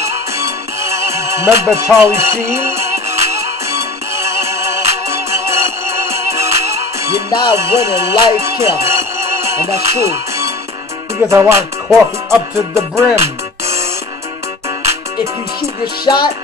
Remember Charlie Sheen? You're not winning life, him. And that's true. Because I want coffee up to the brim. If you shoot your shot,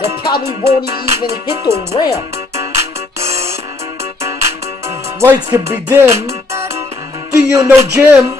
it probably won't even hit the rim. Lights can be dim. Do you know Jim?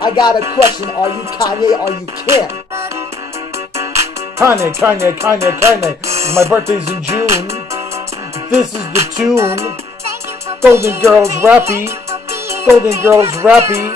I got a question. Are you Kanye? Are you Kim? Kanye, Kanye, Kanye, Kanye. My birthday's in June. This is the tune. Golden Girls Rappy. Golden Girls Rappy.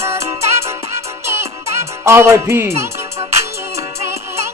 R.I.P.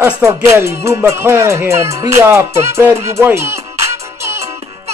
Estelle Getty, Rue McClanahan, Be Off the Betty White.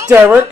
Derek.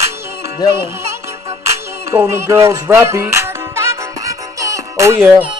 Dylan. Golden Girls Rappy. Oh yeah.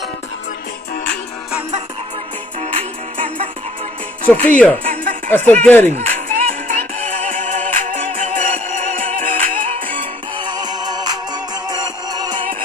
Sophia Estoghetti.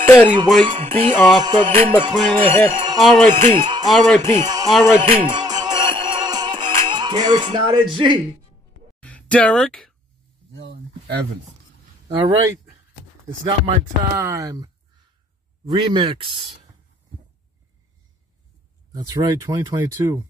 Betty White, Bea Arthur, Rue McClanahan, R.I.P., R.I.P., R.I.P. Derek's not a G. Derek. Evans. All right. It's not my time. Remix. That's right, 2022.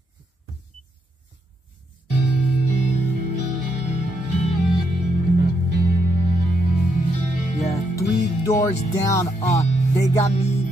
Yeah, three doors down. Uh, they got me.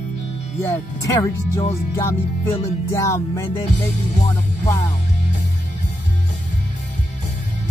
Yeah, Derek Jones got me feeling down. Man, they make me wanna frown.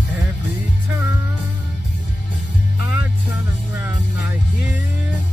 Every time I turn around, I hear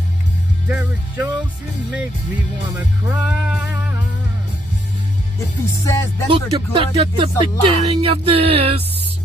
Derek Johnson make me wanna cry. If he says that Look they're back at the it's a lie. beginning of this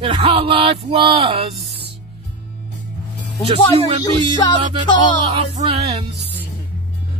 and how life was. Just Why you and you me shouting loving all our friends,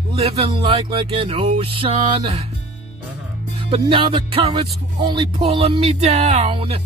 living like like an ocean. Uh-huh. But now the current's only pulling me down.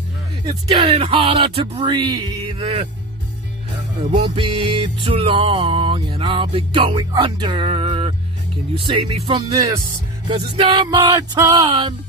It's getting harder to breathe. It won't be too long, and I'll be going under. Can you save me from this? Cause it's not my time.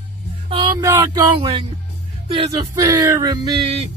I'm not going. There's a fear in me.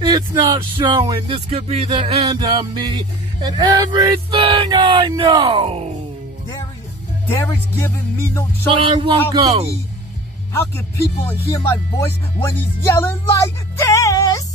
It's not showing. This could be the end of me and everything I know. Derek, Derek's giving me no choice. But I won't How go. Can he, how can people hear my voice when he's yelling like this?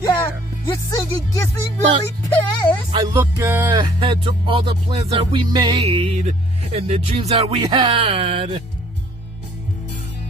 Yeah, your singing gets me really pissed. I look ahead to all the plans that we made and the dreams that we had.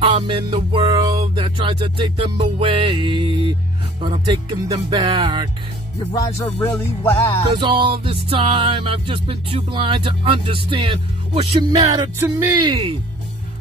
I'm in the world that tries to take them away, but I'm taking them back. Your rhymes are really whack. Cause all this time I've just been too blind to understand what should matter to me.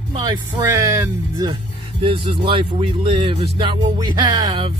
My friend, this is life we live, it's not what we have.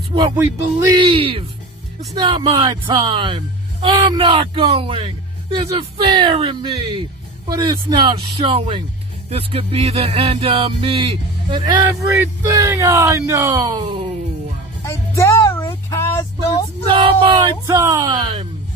It's what we believe. It's not my time. I'm not going. There's a fear in me, but it's not showing. This could be the end of me and everything I know. And Derek has no It's not my time.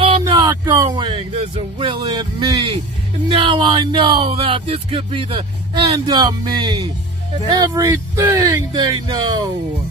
I'm not going. There's a will in me. And now I know that this could be the end of me. And everything they know.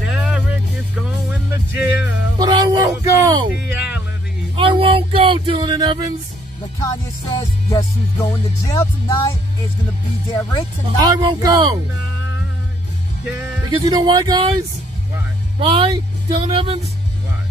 Derek is going to jail. But I won't go. Reality. I won't go, Dylan and Evans. The Kanye says, guess who's going to jail tonight? It's gonna be Derek tonight. I won't Yeah. go. Because you know why, guys? Why? Why, Dylan Evans? Why?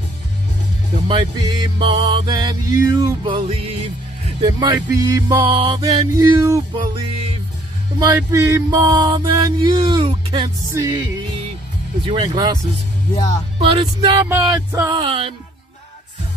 There might be more than you believe. There might be more than you believe. There might be more than you can see. Because you're wearing glasses. Yeah. But it's not my time.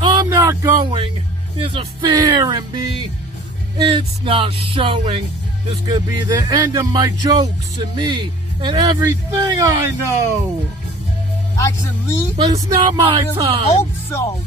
I'm not going. There's a fear in me. It's not showing. This could be the end of my jokes and me and everything I know. Actually, But it's not my time. I really time. hope so.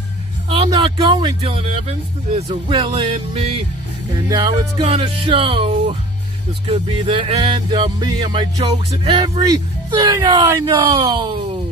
I'm not going, Dylan Evans. There's a will in me, and now it's gonna show. This could be the end of me and my jokes and everything I know.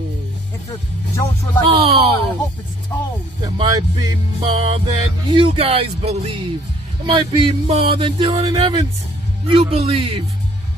If your jokes were like a car, I Oh. hope it's towed. There might be more than you guys believe. It might be more than Dylan and Evans you uh-huh. believe.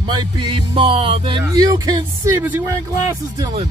Might be more than you can see because you're wearing glasses, Dylan.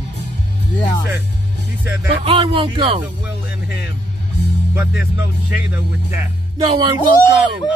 Yeah. He said, he said that But I won't he go. has a will in him, but there's no Jada with that. No, I won't go.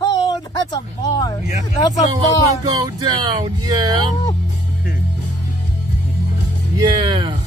Oh, that's a bar. Yeah. That's a no, bar. I won't go down. Yeah. Oh. yeah.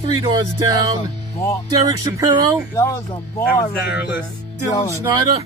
Three doors down. Bar. Derek Shapiro. That was a bar. That was right there. Direless. Dylan Schneider.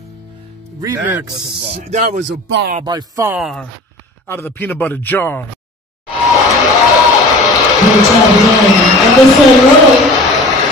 Remix. That was a bar by far. Out of the peanut butter jar. And this one roll.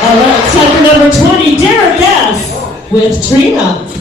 All right, time for number 20, Derek S. with Trina.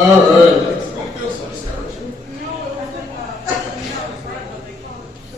All right.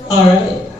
All right.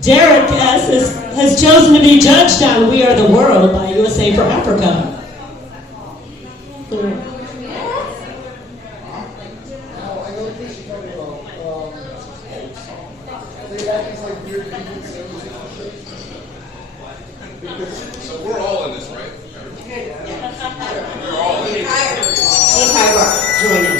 Derek S. Is, has chosen to be judged on We Are the World by USA for Africa.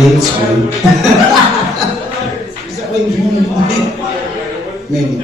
Song that. Is that what you want to Maybe.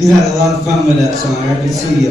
You had a lot of fun with that song. I can see you.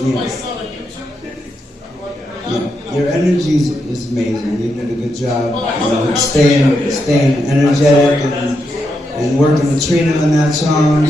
Yeah. Yeah. Your energy is, amazing. You did a good job. You know, staying, staying energetic and, and working with Trina on that song.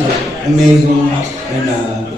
Amazing and uh,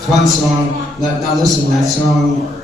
fun song. Now listen, that song.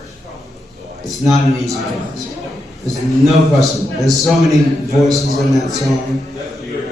It's not an easy task. There's no question. There's so many voices in that song.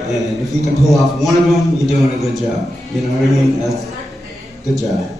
And if you can pull off one of them, you're doing a good job. You know what I mean? That's good job.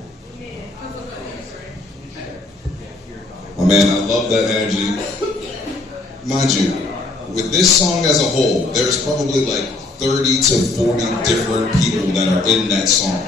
Oh man, I love that energy. Mind you, with this song as a whole, there's probably like 30 to 40 different people that are in that song.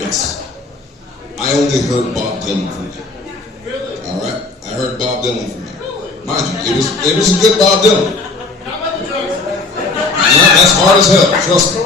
Yes. I only heard Bob Dylan heard Bob Dylan from there. Mind you, it was, it was a good Bob Dylan. Yeah, that's hard as hell, trust me.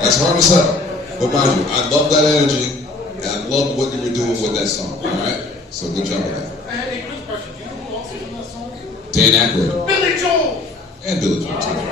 That's hard as hell. But mind you, I love that energy, and I love what you were doing with that song, all right? So good job with that. I had a question. Do you know who else is in that song? Dan Aykroyd. Billy Joel! And Billy Joel, too. And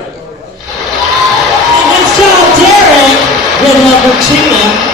good job, Derek, with number 10.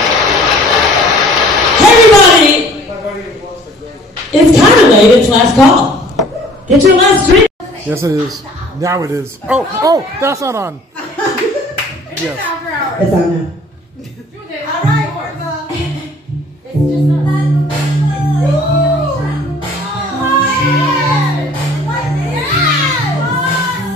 It's kind of late. It's last call. Get your last drink. Yes, it is. Now it is. Oh, oh, that's not on. It's yes. It's on now. How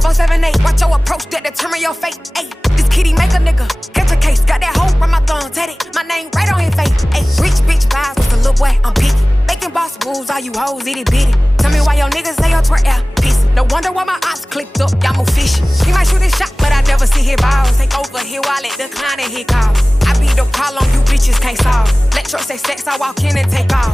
478. Watch your approach that determine your fate. Ayy, this kitty make a nigga catch a case. Got that hoe from my thumb, tatted my name right on his face. Ayy, rich bitch vibes with a little boy, I'm picky. Making boss moves, all you hoes itty bitty. Tell me why your niggas say your twerk out, piece. No wonder why my ops clicked up, y'all move fishy. He might shoot his shot, but I never see his balls. Take over here while it decline and hit calls. I be the problem you bitches can't solve. Let truck say sex, I walk in and take off.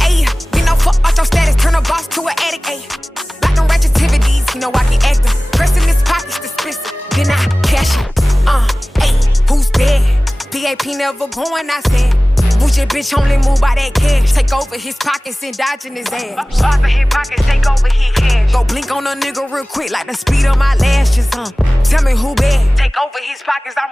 Ayy, you know fuck out your status, turn a boss to an addict. Ayy, black on activities, you know I can act them. Pressing his pockets to spit then I cash it. Uh, ayy, who's dead? PAP never going, I said. Bougie bitch only move by that cash. Take over his pockets and dodging his ass. In his pockets, take over his cash. Go blink on a nigga real quick, like the speed of my lashes, huh? Tell me who bad. Take over his pockets, I'm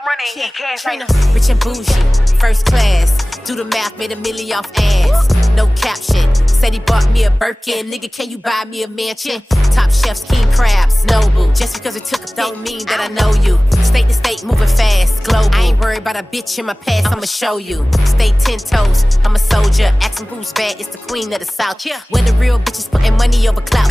running his cash. Trina, rich and bougie, first class. Do the math, made a million off ads. No caption. Said he bought me a Birkin. Nigga, can you buy me a mansion? Top chefs, king crabs, Noble. Just because it took a don't mean that I know you. State to state, moving fast, global. I ain't worried about a bitch in my past, I'ma show you. Stay ten toes, I'm a soldier. Asking who's bad, it's the queen of the south. Yeah. Where the real bitches putting money over clout.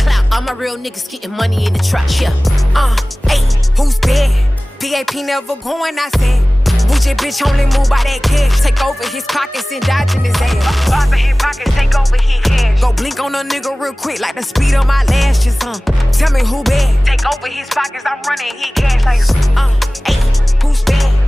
clout. All my real niggas getting money in the truck. Yeah. Uh, hey, who's bad? PAP never going, I said. Bougie bitch only move by that cash. Take over his pockets and dodging his ass. Boss in his pockets, take over his cash. Go blink on a nigga real quick, like the speed of my lashes, huh? Tell me who bad? Take over his pockets, I'm running his cash like, uh, hey, who's bad?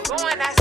PAP never going, I.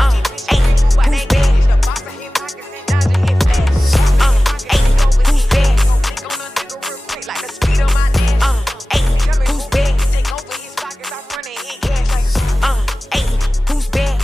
Uh, hey, who's bad? Boss in his pockets and dodging his ass. Uh, hey, who's bad? Go blink on a nigga real quick, like the speed of my lashes. Uh, hey, who's bad? Take over his pockets, I'm running his cash like, uh, hey, who's bad?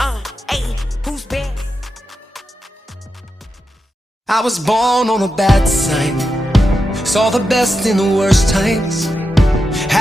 Uh, hey, who's bad? I was born on a bad side. Saw the best in the worst times.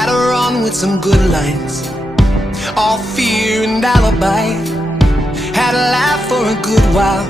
A run with some good lines. All fear and alibi. Had a laugh for a good while.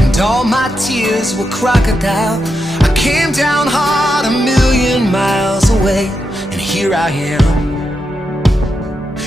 And all my tears were crocodile. I came down hard a million miles away. And here I am.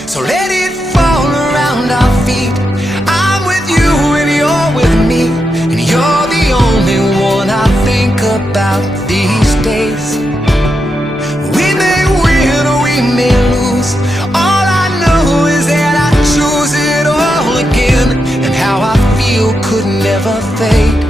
So let it fall around our feet. I'm with you and you're with me. And you're the only one I think about these days. Lose. All I know is that I it all again. And how I feel could never fade.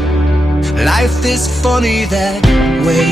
Life is funny that way.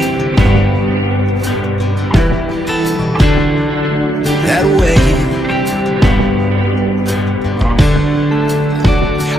That way.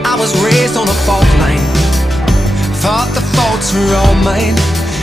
I was raised on a fault line. Thought the faults were all mine.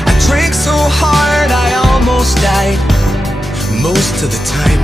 I drank so hard I almost died. Most of the time.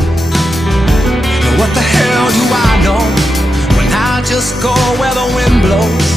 What the hell do I know? When I just go where the wind blows.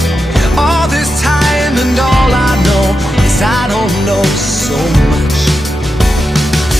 All this time and all I know is I don't know so much.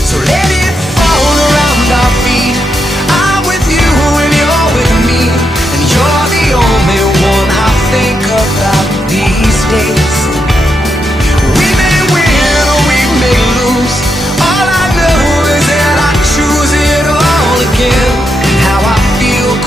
So let it fall around our feet.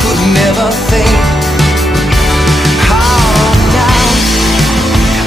Could never think Oh, now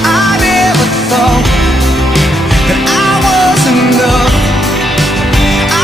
I never thought that I was enough.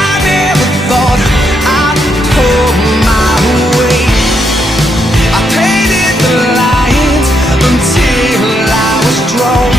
I never thought I'd pull my. I painted the lines until I was drawn,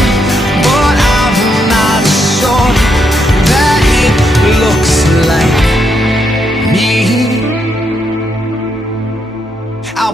but I'm not sure that it looks like me.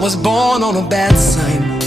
Was born on a bad sign,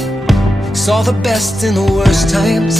saw the best in the worst times,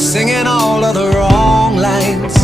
singing all of the wrong lines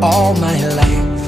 all my life.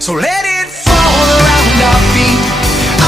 So let it fall around our feet.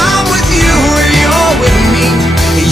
I'm with you and you're with me.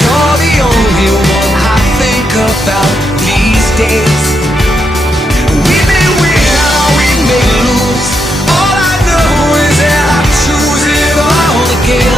You're the only one I think about these days. We may win or we may lose. All I know is that I choose it all again.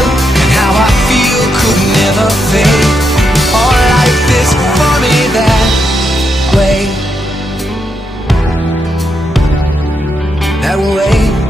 that way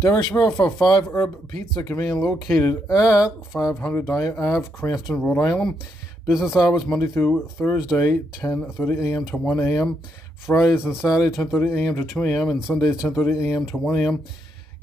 Derek Shapiro for Five Herb Pizza, conveniently located at 500 Dyer Ave, Cranston, Rhode Island. Business hours Monday through Thursday, 10:30 a.m. to 1 a.m. Fridays and Saturdays, 10:30 a.m. to 2 a.m. and Sundays, 10:30 a.m. to 1 a.m.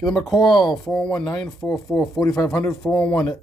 Give them a call, 401-944-4500,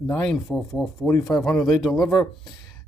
401-944-4500. They deliver.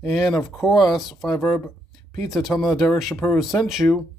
And, of course, Five Herb Pizza, tell them that Derek Shapiro sent you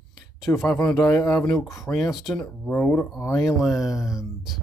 to 500 Dyer Avenue, Cranston, Rhode Island.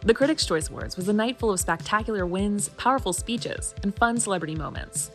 The Critics' Choice Awards was a night full of spectacular wins, powerful speeches, and fun celebrity moments.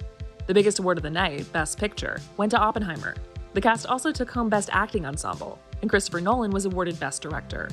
The biggest award of the night, Best Picture, went to Oppenheimer. The cast also took home Best Acting Ensemble, and Christopher Nolan was awarded Best Director.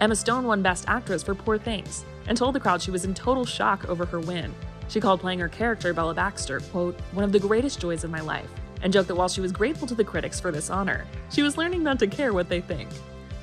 Emma Stone won Best Actress for Poor Things and told the crowd she was in total shock over her win. She called playing her character, Bella Baxter, quote, one of the greatest joys of my life, and joked that while she was grateful to the critics for this honor, she was learning not to care what they think.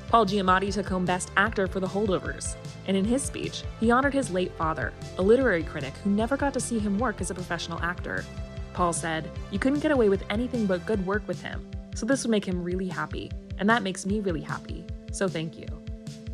Paul Giamatti took home Best Actor for The Holdovers, and in his speech, he honored his late father, a literary critic who never got to see him work as a professional actor. Paul said, You couldn't get away with anything but good work with him, so this would make him really happy, and that makes me really happy, so thank you.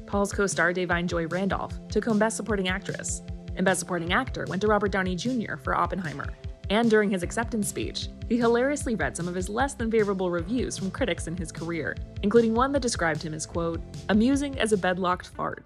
Paul's co star Da'Vine Joy Randolph took home Best Supporting Actress, and Best Supporting Actor went to Robert Downey Jr. for Oppenheimer. And during his acceptance speech, he hilariously read some of his less than favorable reviews from critics in his career, including one that described him as, quote, amusing as a bedlocked fart.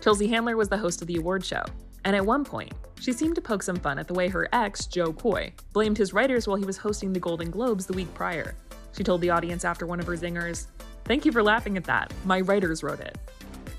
Chelsea Handler was the host of the award show, and at one point, she seemed to poke some fun at the way her ex, Jo Koy, blamed his writers while he was hosting the Golden Globes the week prior. She told the audience after one of her zingers, Thank you for laughing at that. My writers wrote it.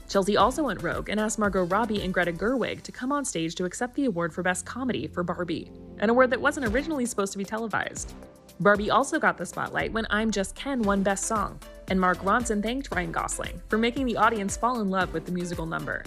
Chelsea also went rogue and asked Margot Robbie and Greta Gerwig to come on stage to accept the award for Best Comedy for Barbie, an award that wasn't originally supposed to be televised. Barbie also got the spotlight when I'm Just Ken won Best Song, and Mark Ronson thanked Ryan Gosling for making the audience fall in love with the musical number.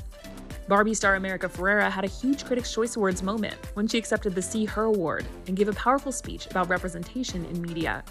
Barbie star America Ferrera had a huge Critics' Choice Awards moment when she accepted the See Her Award and gave a powerful speech about representation in media.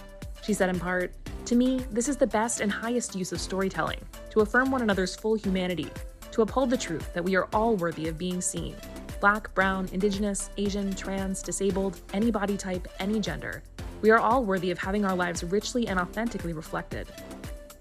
She said in part, To me, this is the best and highest use of storytelling to affirm one another's full humanity, to uphold the truth that we are all worthy of being seen. Black, brown, indigenous, Asian, trans, disabled, any body type, any gender. We are all worthy of having our lives richly and authentically reflected.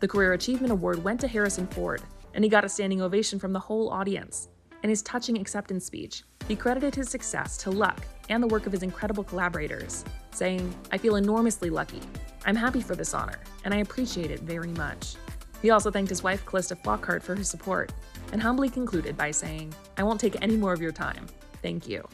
The Career Achievement Award went to Harrison Ford, and he got a standing ovation from the whole audience. In his touching acceptance speech, he credited his success to luck and the work of his incredible collaborators, saying, I feel enormously lucky. I'm happy for this honor, and I appreciate it very much. He also thanked his wife, Callista Flockhart, for her support, and humbly concluded by saying, I won't take any more of your time. Thank you.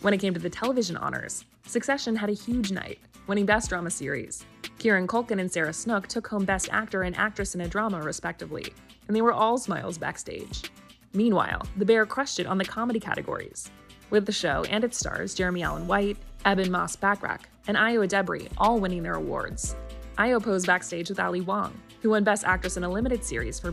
When it came to the television honors, Succession had a huge night, winning Best Drama Series. Kieran Culkin and Sarah Snook took home Best Actor and Actress in a Drama, respectively, and they were all smiles backstage. Meanwhile, The Bear crushed it on the comedy categories, with the show and its stars Jeremy Allen White, Ebon Moss-Bachrach, and Ayo Edebiri all winning their awards. Ayo posed backstage with Ali Wong, who won Best Actress in a Limited Series for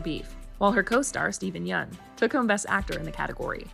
Beef, while her co star, Steven Yeun, took home Best Actor in the category.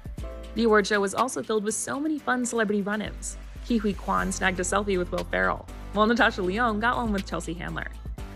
The award show was also filled with so many fun celebrity run ins. Ke Huy Quan snagged a selfie with Will Ferrell, while Natasha Lyonne got one with Chelsea Handler.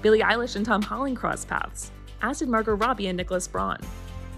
Billie Eilish and Tom Holland crossed paths, as did Margot Robbie and Nicholas Braun.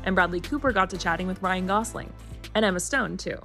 And Bradley Cooper got to chatting with Ryan Gosling, and Emma Stone, too.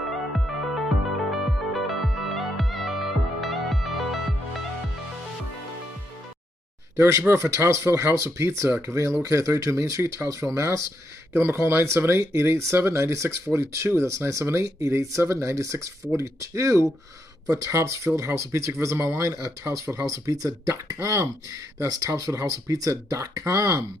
Derek Shapiro for Topsfield House of Pizza, conveniently located at 32 Main Street, Topsfield, Mass. Give them a call 978 887 9642. That's 978 887 9642 for Topsfield House of Pizza. You can visit them online at topsfieldhouseofpizza.com. That's topsfieldhouseofpizza.com.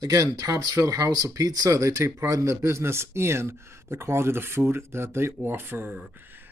Again, Topsfield House of Pizza, they take pride in their business and the quality of the food that they offer.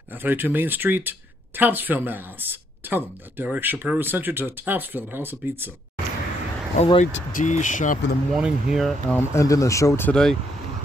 At 32 Main Street, Topsfield, Mass. Tell them that Derek Shapiro sent you to Topsfield House of Pizza. All right, D Shap in the morning here, um, ending the show today.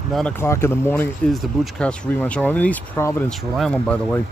9 o'clock in the morning is the Butchcast Rerun Show. I'm in East Providence, Rhode Island, by the way.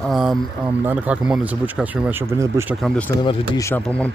Um, um, 9 o'clock in the morning is the Butchcast Rerun Show. VanitaButch.com, just send them to D Shap. I'm on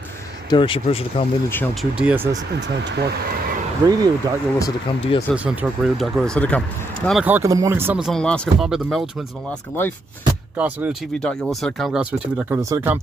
Derek Shapiro.com, Vintage Channel 2, DSS Internet Talk Radio.com, DSS and Talk Radio.com. 9 o'clock in the morning, Summers in Alaska, found by the Mel Twins in Alaska Life. GossipTV.com, GossipTV.com.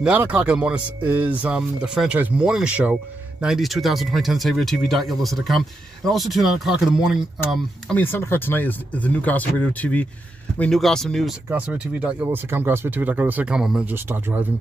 9 o'clock in the morning is um, the franchise morning show. 90s, 2020, 10 TV.com. And also to 9 o'clock in the morning, um, I mean, 7 o'clock tonight is, is the new Gossip Radio TV. I mean, new Gossip News, GossipTV.com, GossipTV.com. I'm going to just start driving.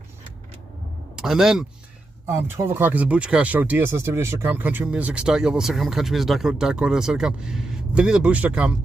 And then Um, 12 o'clock is a Boochcast show, DSSWDH.com, countrymusic.yovo.com, countrymusic.com, Vinny the Booch.com,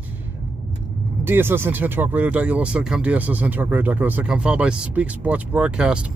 DSS and Talk Radio.yovo.com, DSS and Talk Radio.com, followed by Speak Sports Broadcast.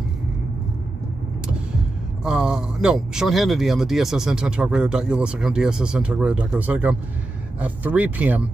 Uh, no, Sean Hannity on the DSS and Talk Radio.yovo.com, DSS and Talk Radio.com at 3 p.m.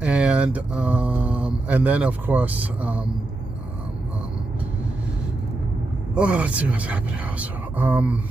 And um, and then, of course, um, Oh, let's see what's happening also. Um,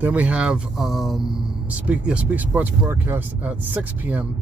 then we have um, Speak yeah, Speak Sports broadcast at 6 p.m.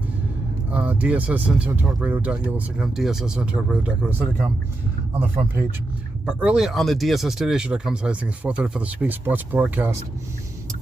Uh, DSS into talkradio.yellowstick.com, DSS into talkradio.com on the front page. But early on the DSS Studio.com side, I think it's 4.30 for the Speak Sports broadcast.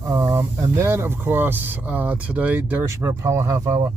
Um, and then, of course, uh, today, Derek Shapiro Power Half Hour,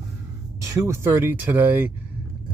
2.30 today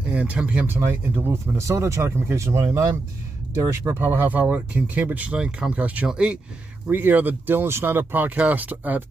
and 10 p.m. tonight in Duluth, Minnesota. Charter Communications 189. Derek Shapiro Power Half Hour in Cambridge tonight, Comcast Channel 8. Re-air the Dylan Schneider podcast at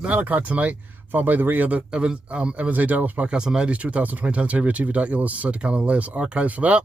9 o'clock tonight, followed by the re-air the Evans, um, Evans A. Devils podcast on 90s, 2020, 10 TV.yellowsite.com and the latest archives for that.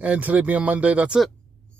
And today being Monday, that's it.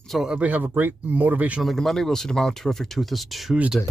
So everybody have a great motivational Mega Monday. We'll see you tomorrow. Terrific Tooth is Tuesday.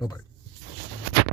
Bye-bye.